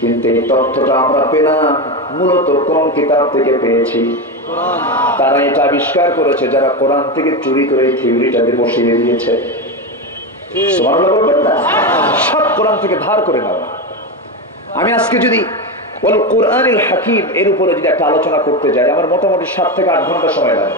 কিন্তু এই তথ্যটা আমরা পেলাম, মূলত কোন কিতাব থেকে পেয়েছি। তারা এটা আবিষ্কার করেছে, যারা কোরআন থেকে চুরি করে এই থিওরিটাকে বসিয়ে দিয়েছে? সব কোরআন থেকে ধার করে নেওয়া। আমি আজকে যদি ওল কোরআনিল হাকিম এর উপরে যদি একটা আলোচনা করতে যাই, আমার মোটামুটি সাত থেকে আট ঘণ্টা সময় লাগে।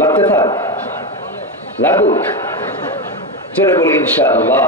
লাগতে থাক। লাগুক। চলে বলি ইনশাআল্লাহ।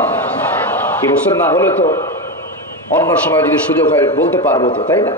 এই বছর না হলে তো অন্য সময় যদি সুযোগ হয় বলতে পারব তো তাই না?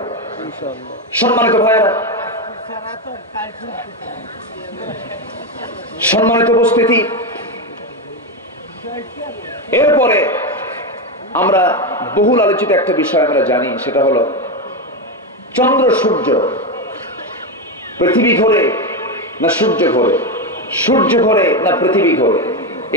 সম্মানিত ভাইয়েরা সম্মানিত উপস্থিতি। এরপরে আমরা বহুল আলোচিত একটা বিষয় আমরা জানি সেটা হলো চন্দ্র সূর্য। পৃথিবী ঘোরে না সূর্য ঘোরে। সূর্য ঘোরে না পৃথিবী ঘোরে।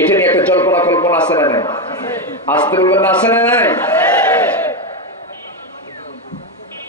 এটা নিয়ে একটা জল্পনা কল্পনা আছে না নাই? আসতে বলবেন না, আছে না নাই?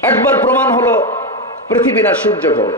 একবার প্রমাণ হলো, পৃথিবী না সূর্য ঘোরে।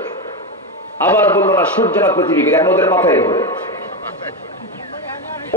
আবার বলল, না, সূর্য না পৃথিবী ঘোরে, এখন ওদের মাথায় ঘোরে।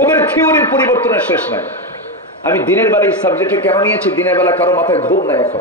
ওদের থিওরির পরিবর্তনের শেষ নাই। আমি দিনের বেলা এই সাবজেক্টে কেন নিয়েছি? দিনের বেলা কারও মাথায় ঘুম নাই এখন।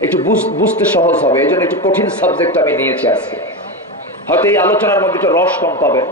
একটু বুঝ- বুঝতে সহজ হবে। এই জন্য একটু কঠিন সাবজেক্ট আমি নিয়েছি আজকে। হয়তো এই আলোচনার মধ্যে একটু রস কম পাবেন,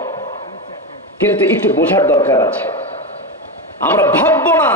কিন্তু একটু বোঝার দরকার আছে। আমরা ভাববো না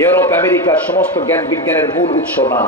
ইউরোপ আমেরিকার সমস্ত জ্ঞান বিজ্ঞানের মূল উৎস না।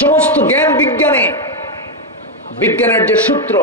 সমস্ত জ্ঞান বিজ্ঞানে বিজ্ঞানের যে সূত্র,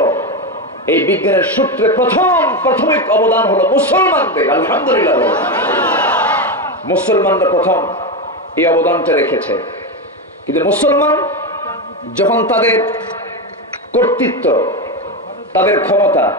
এই বিজ্ঞানের সূত্রে প্রথম, প্রাথমিক অবদান হলো মুসলমানদের, আলহামদুলিল্লাহ মুসলমানরা প্রথম এই অবদানটা রেখেছে। কিন্তু মুসলমান যখন তাদের কর্তৃত্ব, তাদের ক্ষমতা,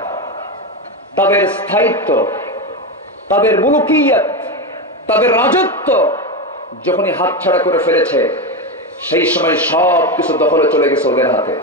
তাদের স্থায়িত্ব, তাদের মুলুকিয়াত, তাদের রাজত্ব যখনই হাতছাড়া করে ফেলেছে, সেই সময় সব কিছু দখলে চলে গেছে ওদের হাতে।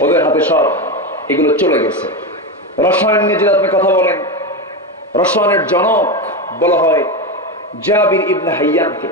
ওদের হাতে সব এগুলো চলে গেছে। রসায়ন নিয়ে যদি আপনি কথা বলেন, রসায়নের জনক বলা হয় জাবির ইবনে হাইয়ানকে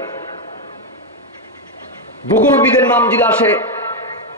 ভূগোলবিদের নাম যদি আসে,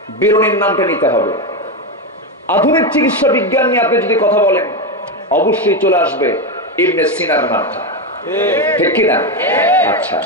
বেরোনির নামটা নিতে হবে। আধুনিক চিকিৎসা বিজ্ঞান নিয়ে আপনি যদি কথা বলেন, অবশ্যই চলে আসবে ইবনে সিনার নামটা। ঠিক কিনা আচ্ছা।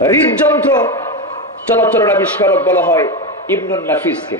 হৃদযন্ত্র চলাচলের আবিষ্কারক বলা হয় ইবনুল নাফিসকে।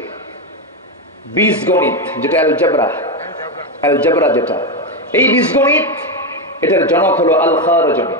বীজগণিত, যেটা অ্যালজাবরা। অ্যালজাবরা যেটা। এই বীজগণিত, এটার জনক হলো আল খারজনী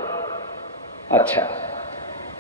আচ্ছা।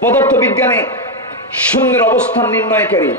পদার্থ বিজ্ঞানে শূন্যের অবস্থান নির্ণয়কারী,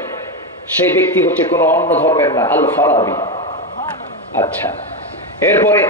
সেই ব্যক্তি হচ্ছে কোন অন্য ধর্মের না আল ফারাবি আচ্ছা এরপরে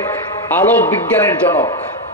আলোক বিজ্ঞানের জনক।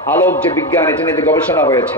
আলোক যে বিজ্ঞান, এটা নিয়ে গবেষণা হয়েছে।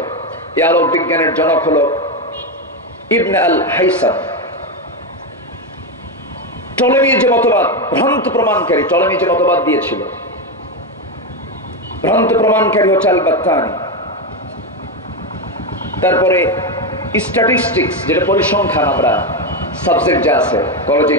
এই আলোক বিজ্ঞানের জনক হলো ইবনে আল হাইসাম টলেমির যে মতবাদ, ভ্রান্ত প্রমাণকারী, টলেমি যে মতবাদ দিয়েছিল। ভ্রান্ত প্রমাণকারী হচ্ছে আল বাত্তানি তারপরে স্ট্যাটিস্টিক্স যেটা পরিসংখ্যান আমরা সাবজেক্ট যা আছে কলেজে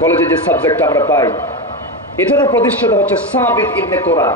কলেজে যে সাবজেক্ট আমরা পাই, এটারও প্রতিষ্ঠিত হচ্ছে সাবিত ইবনে কোরআ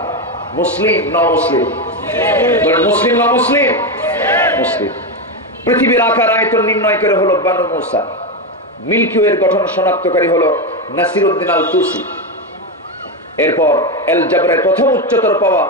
মুসলিম ন মুসলিম মুসলিম ন মুসলিম। মুসলিম পৃথিবীর আকার আয়তন নির্ণয় করে হলো বানু মুসা। মিল্কিওয়ের গঠন শনাক্তকারী হলো নাসিরুদ্দিন আল তুসি এরপর এল জাবরায় প্রথম উচ্চতর পাওয়া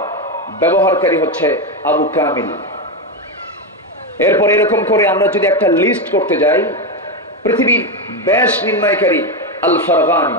ব্যবহারকারী হচ্ছে আবু কামিল। এরপর এরকম করে আমরা যদি একটা লিস্ট করতে যাই, পৃথিবীর ব্যাস নির্ণয়কারী আল ফারগান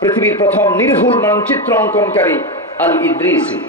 পৃথিবীর প্রথম নির্ভুল মানচিত্র অঙ্কনকারী আল ইদ্রিসি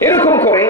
এরকম করে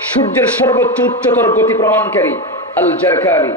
সূর্যের সর্বোচ্চ উচ্চতর গতি প্রমাণকারী আল জারকারি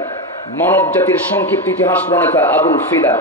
মানব জাতির সংক্ষিপ্ত ইতিহাস প্রণেতা আবুল ফিদা,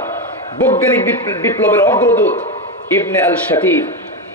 বৈজ্ঞানিক বিপ্লবের অগ্রদূত ইবনে আল শাকির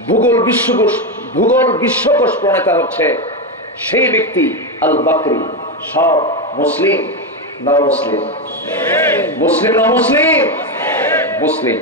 ভূগোল বিশ্বকোষ ভূগোল বিশ্বকোষ প্রণেতা হচ্ছে সেই ব্যক্তি আল বাকরি, সব মুসলিম না মুসলিম মুসলিম না মুসলিম। মুসলিম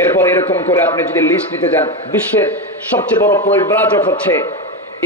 এরপর এরকম করে আপনি যদি লিস্ট নিতে যান, বিশ্বের সবচেয়ে বড় পরিব্রাজক হচ্ছে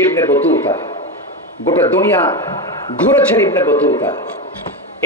ইবনে বতুতা। গোটা দুনিয়া ঘুরেছেন ইবনে বতুতা।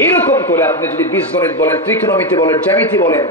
এইরকম করে আপনি যদি বীজগণিত বলেন ত্রিকোণমিতি বলেন, জ্যামিতি বলেন,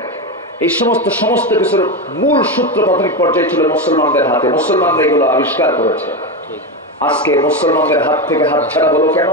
এই সমস্ত সমস্ত কিছুর মূল সূত্র প্রাথমিক পর্যায়ে ছিল মুসলমানদের হাতে। মুসলমানরা এগুলো আবিষ্কার করেছে। আজকে মুসলমানদের হাত থেকে হাত ছাড়া হলো কেন?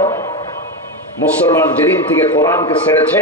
মুসলমান যেদিন থেকে কোরআনকে ছেড়েছে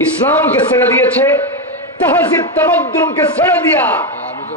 ইসলামকে ছেড়ে দিয়েছে তাহজিব তামাদ্দুনকে ছেড়ে দিয়া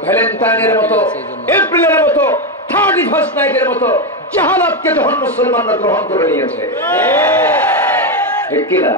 ভ্যালেন্টাইনের মতো এপ্রিলের মতো থার্টি ফার্স্ট নাইটের মতো জাহালাতকে যখন মুসলমানরা গ্রহণ করে নিয়েছে। ঠিক কিনা?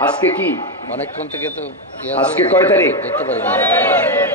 আজকে কি? অনেকক্ষণ থেকে তো ইয়ে আজকে কয় তারিখ? দেখতে পারি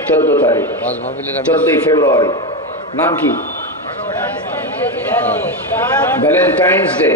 চোদ্দ তারিখ। চোদ্দই ফেব্রুয়ারি। নাম কি? ভ্যালেন্টাইন্স ডে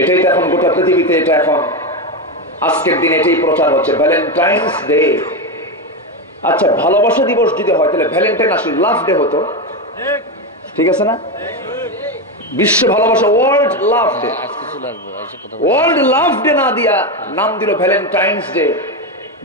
এটাই তো এখন গোটা পৃথিবীতে এটা এখন আজকের দিন এটাই প্রচার হচ্ছে ভ্যালেন্টাইন্স ডে আচ্ছা ভালোবাসা দিবস যদি হয়, তাহলে ভ্যালেন্টাইন আসলে লাভ ডে হতো। ঠিক আছে না? বিশ্ব ভালোবাসা world love day. World love day না দিয়া নাম দিল ভ্যালেন্টাইন্স ডে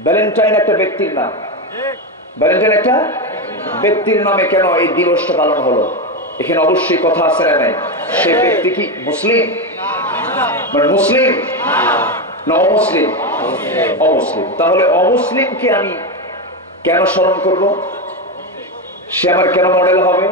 ভ্যালেন্টাইন একটা ব্যক্তির নাম। ভ্যালেন্টাইন একটা ব্যক্তির নামে কেন এই দিবসটা পালন হলো? এখানে অবশ্যই কথা আছে না নাই। সে ব্যক্তি কি মুসলিম? মানে মুসলিম? না অমুসলিম? অমুসলিম। তাহলে অমুসলিমকে আমি কেন স্মরণ করব? সে আমার কেন মডেল হবে?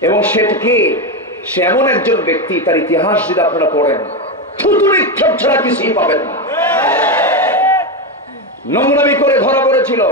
এবং সেটাকে সে এমন একজন ব্যক্তি তার ইতিহাস যদি আপনারা পড়েন থুতু নিক্ষেপ ছাড়া কিছুই পাবেন না। নোংরামি করে ধরা পড়েছিল।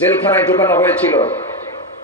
জেলখানায় ঢোকানো হয়েছিল।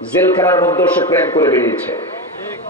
জেলখানার মধ্যে সে প্রেম করে বেরিয়েছে।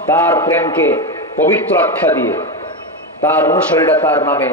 তার প্রেমকে পবিত্র আখ্যা দিয়ে তার অনুসারীরা তার নামে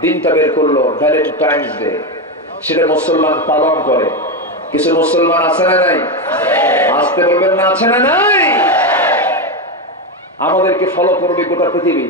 দিনটা বের করল ভ্যালেন্টাইন্স ডে। সেটা মুসলমান পালন করে। কিছু মুসলমান আছে না নাই? আসতে বলবেন না, আছে না নাই? আমাদেরকে ফলো করবে গোটা পৃথিবী।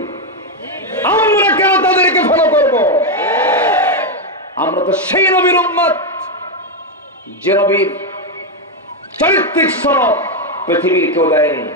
আমরা কেন তাদেরকে ফলো করব? আমরা তো সেই নবীর উম্মত। যে নবীর চারিত্রিক সনদ পৃথিবীর কেউ দেয়নি।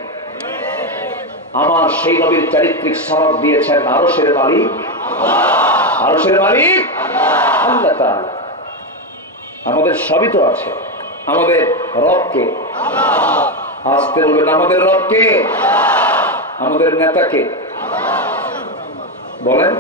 আমার সেই নবীর চারিত্রিক সনদ দিয়েছেন আরসের মালিক। আরসের মালিক? আল্লাহ। আমাদের সবই তো আছে। আমাদের রবকে। আসতে বলবেন, আমাদের রবকে? আমাদের নেতাকে। বলেন।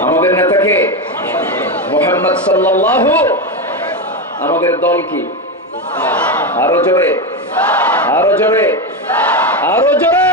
আমাদের নেতাকে? মোহাম্মদ সাল্লাল্লাহু। আমাদের দল কি? আরও জোরে। আরও জোরে। আরও জোরে।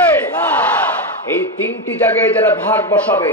এই তিনটি জায়গায় যারা ভাগ বসাবে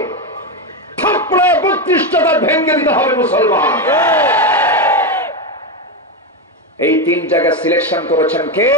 সিলেকশন করেছেন কে।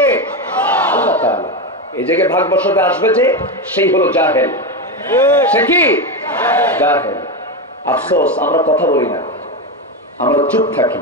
এই জায়গায় আসবে যে, সেই হলো সে কি? আমরা কথা বলি না। আমরা চুপ থাকি।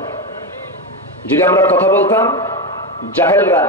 যদি আমরা কথা বলতাম, জাহেলরা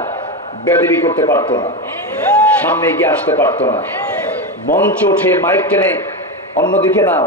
বেদেবি করতে পারতো না, সামনে গিয়ে আসতে পারতো না। মঞ্চ উঠে মাইক টেনে, অন্যদিকে নাও।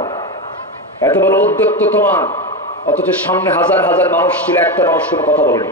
এত বড় উদ্যোগ তো তোমার, অথচ সামনে হাজার হাজার মানুষ ছিল, একটা মানুষ কোনো কথা বলেনি।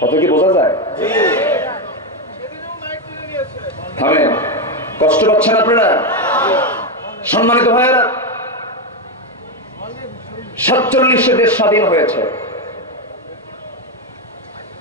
কত কি বোঝা যায়? কষ্ট পাচ্ছেন আপনারা? সম্মানিত ভাইয়েরা সাতচল্লিশে দেশ স্বাধীন হয়েছে।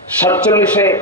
সাতচল্লিশে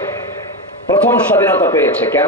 প্রথম স্বাধীনতা পেয়েছে কেন?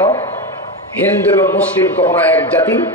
হিন্দু এবং মুসলিম কখনো এক জাতি?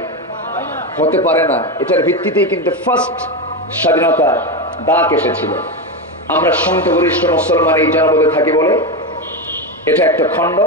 হতে পারে না। এটার ভিত্তিতেই কিন্তু ফার্স্ট স্বাধীনতা ডাক এসেছিল। আমরা সংখ্যাগরিষ্ঠ মুসলমান এই জনপদে থাকি বলে এটা একটা খণ্ড,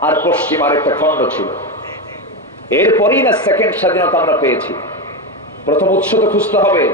আর পশ্চিম আরেকটা খণ্ড ছিল। এরপরেই না সেকেন্ড স্বাধীনতা আমরা পেয়েছি। প্রথম উৎস তো খুঁজতে হবে।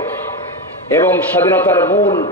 এবং স্বাধীনতার মূল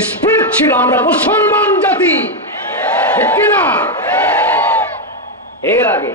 স্প্রিট ছিল আমরা মুসলমান জাতি। কিনা? এর আগে,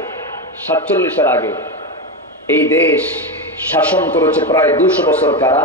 সাতচল্লিশের আগে, এই দেশ শাসন করেছে প্রায় দুশো বছর কারা?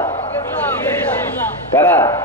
কারা?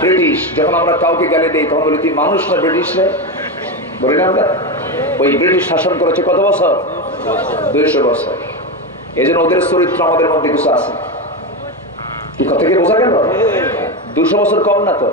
ব্রিটিশ। যখন আমরা কাউকে গেলে দিই, তখন বলি, তুই মানুষ না ব্রিটিশ রে? বলি না আমরা। ওই ব্রিটিশ শাসন করেছে কত বছর? দুইশো বছর। এই জন্য ওদের চরিত্র আমাদের মধ্যে কিছু আছে। বোঝা গেল? দুশো বছর কম না তো?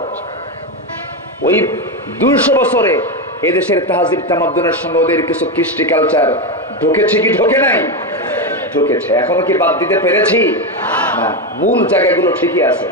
ওই দুইশো বছরে এদেশের তাহাজিব তামাদ্দনের সঙ্গে ওদের কিছু কৃষ্টি কালচার ঢুকেছে কি ঢোকে নাই? ঢুকেছে। এখনও কি বাদ দিতে পেরেছি? না, মূল জায়গাগুলো ঠিকই আছে।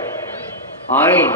আইন,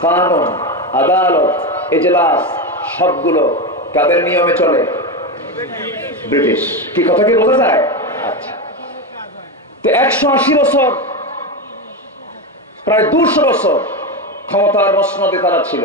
কানুন, আদালত, এজলাস, সবগুলো কাদের নিয়মে চলে? ব্রিটিশ। কি কথা কি বোঝা যায়? আচ্ছা। তো একশো আশি বছর প্রায় দুশো বছর ক্ষমতার মসনদে তারা ছিল।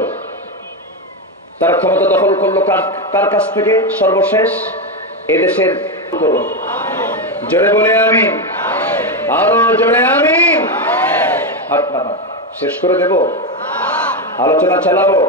তারা ক্ষমতা দখল করল কার কাছ থেকে? সর্বশেষ এদেশের। জোরে বলে আমি আরও জোরে আমি হাত। শেষ করে দেব? আলোচনা চালাবো?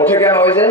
ওঠে কেন ওই যে?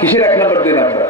কিসের এক নম্বর দিন নম্বর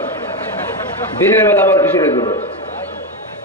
দিনের বেলা আবার কিসের এগুলো?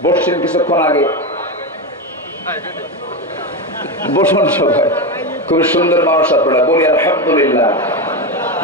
বসছেন কিছুক্ষণ আগে। বসুন সবাই। খুব সুন্দর মানুষ আপনারা। বলি আলহামদুলিল্লাহ।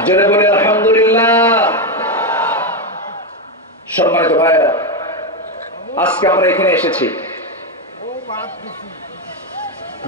জেনে বলি আলহামদুলিল্লাহ। সম্মানিত ভাইরা আজকে আমরা এখানে এসেছি।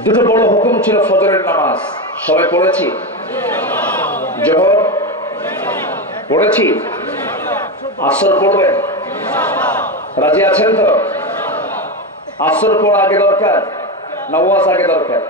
দুটো বড় হুকুম ছিল ফজরের নামাজ। সবাই পড়েছি? জহর? পড়েছি? আসর পড়বেন? রাজি আছেন তো? আসর পড়া আগে দরকার না ওয়াজ আগে দরকার।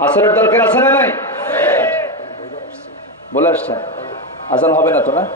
আসরের দরকার আছে না নাই? বলে আসছেন আজান হবে না তো না?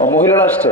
ও মহিলারা আসছে।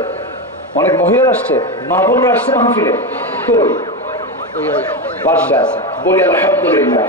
অনেক মহিলারা আসছে। মা আসছে মাহফিলে। কই? পাশে আছে। বলি আলহামদুলিল্লাহ।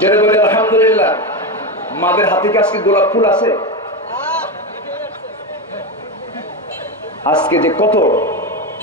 জেনে বলি আলহামদুলিল্লাহ। মাদের হাতে কি আজকে গোলাপ ফুল আছে? আজকে যে কত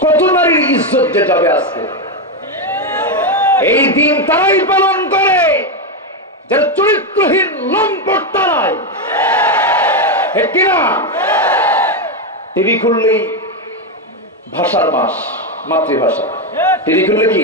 কত নারীর ইজ্জত যে যাবে আজকে। এই দিন তারাই পালন করে। যারা চরিত্রহীন লম্পট তারাই। কিনা? টিভি খুললেই ভাষার মাস, মাতৃভাষা। টিভি খুললে কি?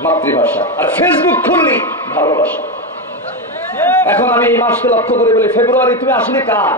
মাতৃভাষা। আর ফেসবুক খুললেই ভালোবাসা। এখন আমি এই মাসকে লক্ষ্য করে বলি, ফেব্রুয়ারি তুমি আসলে কার?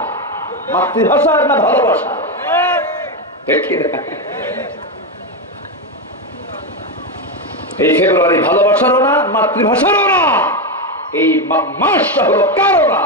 মাতৃভাষার না ভালোবাসা? এই ফেব্রুয়ারি ভালোবাসারও না, মাতৃভাষারও না। এই মাসটা হলো কারও না,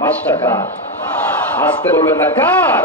মাসটা কার? আসতে বলবেন না, কার?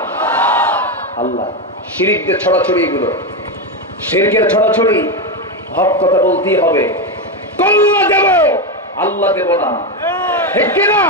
আল্লাহ, শিরিকদের ছড়াছড়ি এগুলো। শিরকের ছড়াছড়ি, হক কথা বলতেই হবে। কল্লা দেব, আল্লাহ দেব না। ঠিক কিনা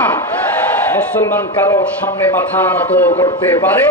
মুসলমান কারও সামনে মাথা নত করতে পারে?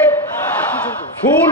ফুল,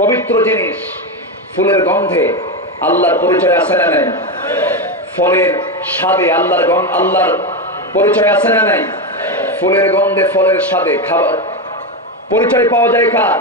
পবিত্র জিনিস, ফুলের গন্ধে। আল্লাহর পরিচয় আছে না নাই? ফলের স্বাদে আল্লাহর গন্ধ আল্লাহর পরিচয় আছে না নাই? ফুলের গন্ধে ফলের স্বাদে খাবার পরিচয় পাওয়া যায় কার?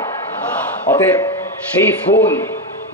অতএব সেই ফুল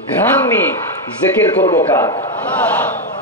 ঘ্রাণ নিয়ে জেকের করব কার?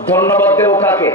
ধন্যবাদ দেবো কাকে?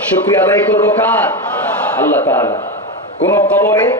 শুক্রিয়া আদায় করব কার? আল্লাহ তাআলা। কোন কবরে,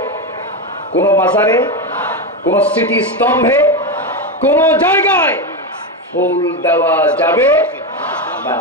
কোন মাজারে, কোন স্মৃতি স্তম্ভে কোন জায়গায় ফুল দেওয়া যাবে? না।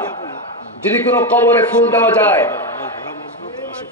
যদি কোনো কবরে ফুল দেওয়া যায়,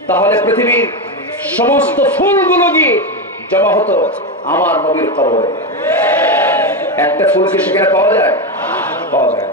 তাহলে পৃথিবীর সমস্ত ফুলগুলো গিয়ে জমা হতো আমার নবীর কবরে? একটা ফুল ফুলকে সেখানে পাওয়া যায়? পাওয়া যায়।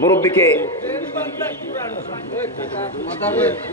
মুরব্বীকে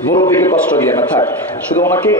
মুরব্বীকে কষ্ট দিয়ে না, থাক, শুধু ওনাকে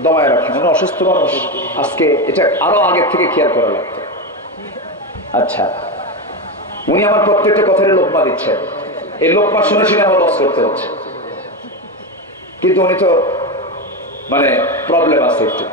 দমায় রাখেন উনি অসুস্থ মানুষ। আজকে এটা আরও আগের থেকে খেয়াল করা লাগতো আচ্ছা। উনি আমার প্রত্যেকটা কথার লোকমা দিচ্ছেন এই লোকমা শুনে শুনে আমার লস করতে হচ্ছে। কিন্তু উনি তো মানে প্রবলেম আছে একটু।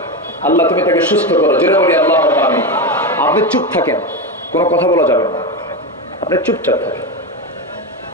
আল্লাহ, তুমি তাকে সুস্থ করো। যেটা বলি, আল্লাহ আমি আপনি চুপ থাকেন। কোনো কথা বলা যাবে না। আপনি চুপচাপ থাকেন।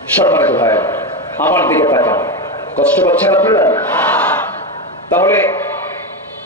সম্মানিত ভাই, আমার দিকে তাকান। কষ্ট পাচ্ছেন আপনারা? তাহলে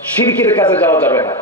সিরকির কাছে যাওয়া যাবে না।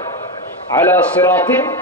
আলা সিরাতিন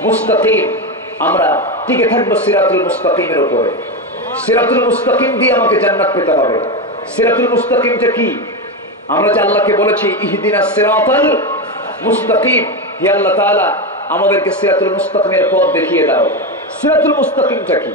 মুস্তাকিম। আমরা টিকে থাকব সিরাতুল মুস্তাকিমের উপরে। সিরাতুল মুস্তাকিম দিয়ে আমাকে জান্নাত পেতে হবে। সিরাতুল মুস্তাকিমটা কি? আমরা যে আল্লাহকে বলেছি, ইহদিনা সিরাতাল মুস্তাকিম। হে আল্লাহ তাআলা, আমাদেরকে সিরাতুল মুস্তাকিমের পথ দেখিয়ে দাও। সিরাতুল মুস্তাকিমটা কি?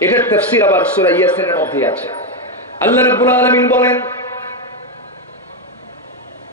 এটার তাফসীর আবার সূরা ইয়াসিনের মধ্যে আছে। আল্লাহ রাব্বুল আলামিন বলেন,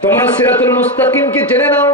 তোমরা সিরাতুল মুস্তাকিমকে জেনে নাও।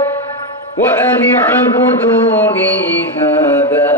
ওয়া আনি আবুদুনি হাদা।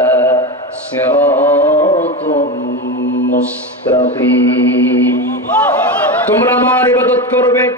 তোমরা আমার ইবাদত করবে,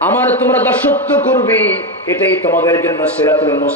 আমার তোমরা দাসত্ব করবে, এটাই তোমাদের জন্য সিরাতুল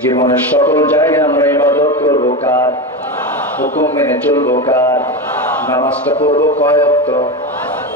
জীবনের সকল জায়গায় আমরা ইবাদত করব কার? হুকুম মেনে চলবো কার? নামাজটা পড়ব কয়ক্ত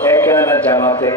একা না জামাতে?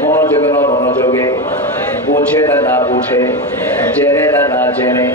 মনোযোগে মনোযোগে? বুঝে না না বুঝে, জেনে না না জেনে।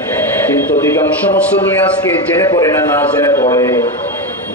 কিন্তু অধিকাংশ মুসল্লি আজকে জেনে পড়ে না না জেনে পড়ে।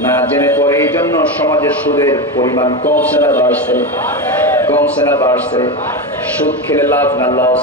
না জেনে পড়ে, এই জন্য সমাজের সুদের পরিমাণ কমছে না, বাড়ছে। কমছে না, বাড়ছে। সুদ খেলে লাভ না লস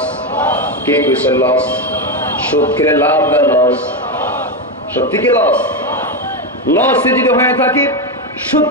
কে কইছে লস সুদ খেলে লাভ না লস সত্যি কি লস লস যদি হয়ে থাকে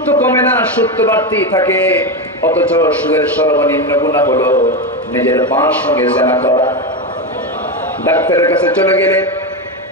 তো কমে না তো বাড়তেই থাকে। অথচ সুদের সর্বনিম্ন গুণা হলো নিজের মার সঙ্গে জানা করা। ডাক্তারের কাছে চলে গেলে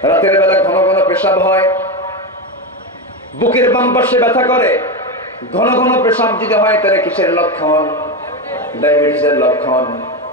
রাতের বেলা ঘন ঘন পেশাব হয়। বুকের বাম পাশে ব্যথা করে। ঘন ঘন পেশাব যদি হয়, তাহলে কিসের লক্ষণ? ডায়াবেটিসের লক্ষণ।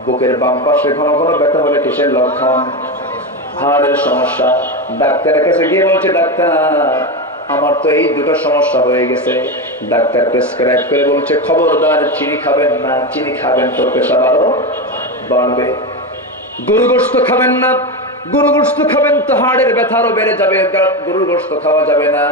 বুকের বাম পাশে ঘন ঘন ব্যথা হলে কিসের লক্ষণ? হাড়ের সমস্যা। ডাক্তারের কাছে গিয়ে বলছে, ডাক্তার আমার তো এই দুটো সমস্যা হয়ে গেছে। ডাক্তার প্রেসক্রাইব করে বলছে, খবরদার, চিনি খাবেন না, চিনি খাবেন তো পেশাব আরও বাড়বে। গরু গোস্ত খাবেন না গরু গোস্ত খাবেন তো হাড়ের ব্যথা আরও বেড়ে যাবে গরু গোস্ত খাওয়া যাবে না।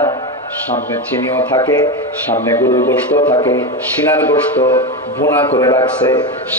সামনে চিনিও থাকে, সামনে গরুর গোস্ত থাকে, সিনার গোস্ত ভুনা করে রাখছে।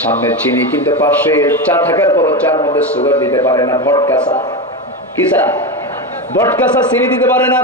সামনে চিনি কিন্তু পাশে চা থাকার পরও চার মধ্যে সুগার দিতে পারে না ভটকাসা কিসা ভটকাসা চিনি দিতে পারে না।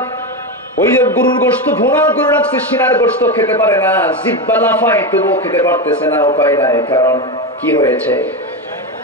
ওই যে গরুর গোস্ত ভুনা করে রাখছে, সিনার গোস্ত খেতে পারে না। জিব্বা লাফায়, তবুও খেতে পারতেছে না, উপায় নাই, কারণ কি হয়েছে?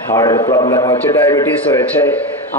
হার্টের প্রবলেম হয়েছে ডায়াবেটিস হয়েছে।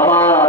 আমার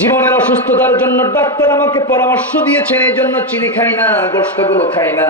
জীবনের অসুস্থতার জন্য ডাক্তার আমাকে পরামর্শ দিয়েছেন, এই জন্য চিনি খাই না গোস্তগুলো খাই না।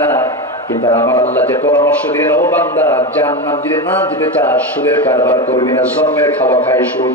কিন্তু আমার আল্লাহ যে পরামর্শ দিলেন, ও বান্দা যার নাম যদি না দিতে চাস, সুদের কারবার করবি না, জন্মের খাওয়া খাই সুদ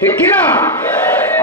ঠিক কিনা?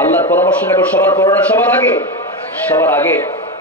আল্লাহর পরামর্শ নেব, সবার পর না সবার আগে। সবার আগে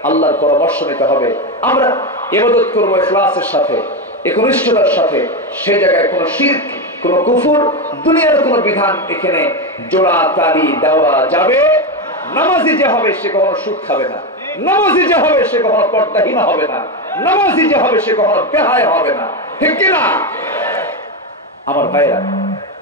আল্লাহর পরামর্শ নিতে হবে। আমরা এবাদত করব ক্লাসের সাথে, একনিষ্ঠতার সাথে। সেই জায়গায় কোনো শির্ক, কোন কুফুর, দুনিয়ার কোন বিধান এখানে জোড়া, তালি, দেওয়া যাবে। নামাজি যে হবে সে কখনো সুদ খাবে না। নামাজি যে হবে সে কখনো পর্দাহীন হবে না। নামাজি যে হবে সে কখনো বেহায় হবে না। ঠিক কিনা আমার ভাইরা,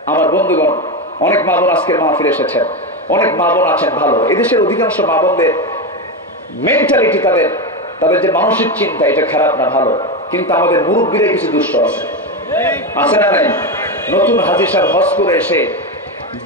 আমার বন্ধুগণ, অনেক মা বোন আজকের মাহফিল এসেছেন। অনেক মা বোন আছেন ভালো। এদেশের অধিকাংশ মা বোনদের মেন্টালিটি তাদের তাদের যে মানসিক চিন্তা, এটা খারাপ না, ভালো। কিন্তু আমাদের মুরব্বীরা কিছু দুষ্ট আছে। আছে না নাই? নতুন হাজি সাহেব হজ করে এসে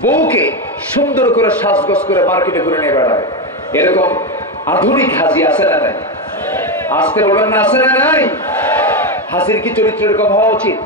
বউকে সুন্দর করে সাজগজ করে মার্কেটে ঘুরে নিয়ে বেড়ায়। এরকম আধুনিক হাজি আছে না নাই? আসতে বলবেন না, আছে না নাই? হাসির কি চরিত্র এরকম হওয়া উচিত?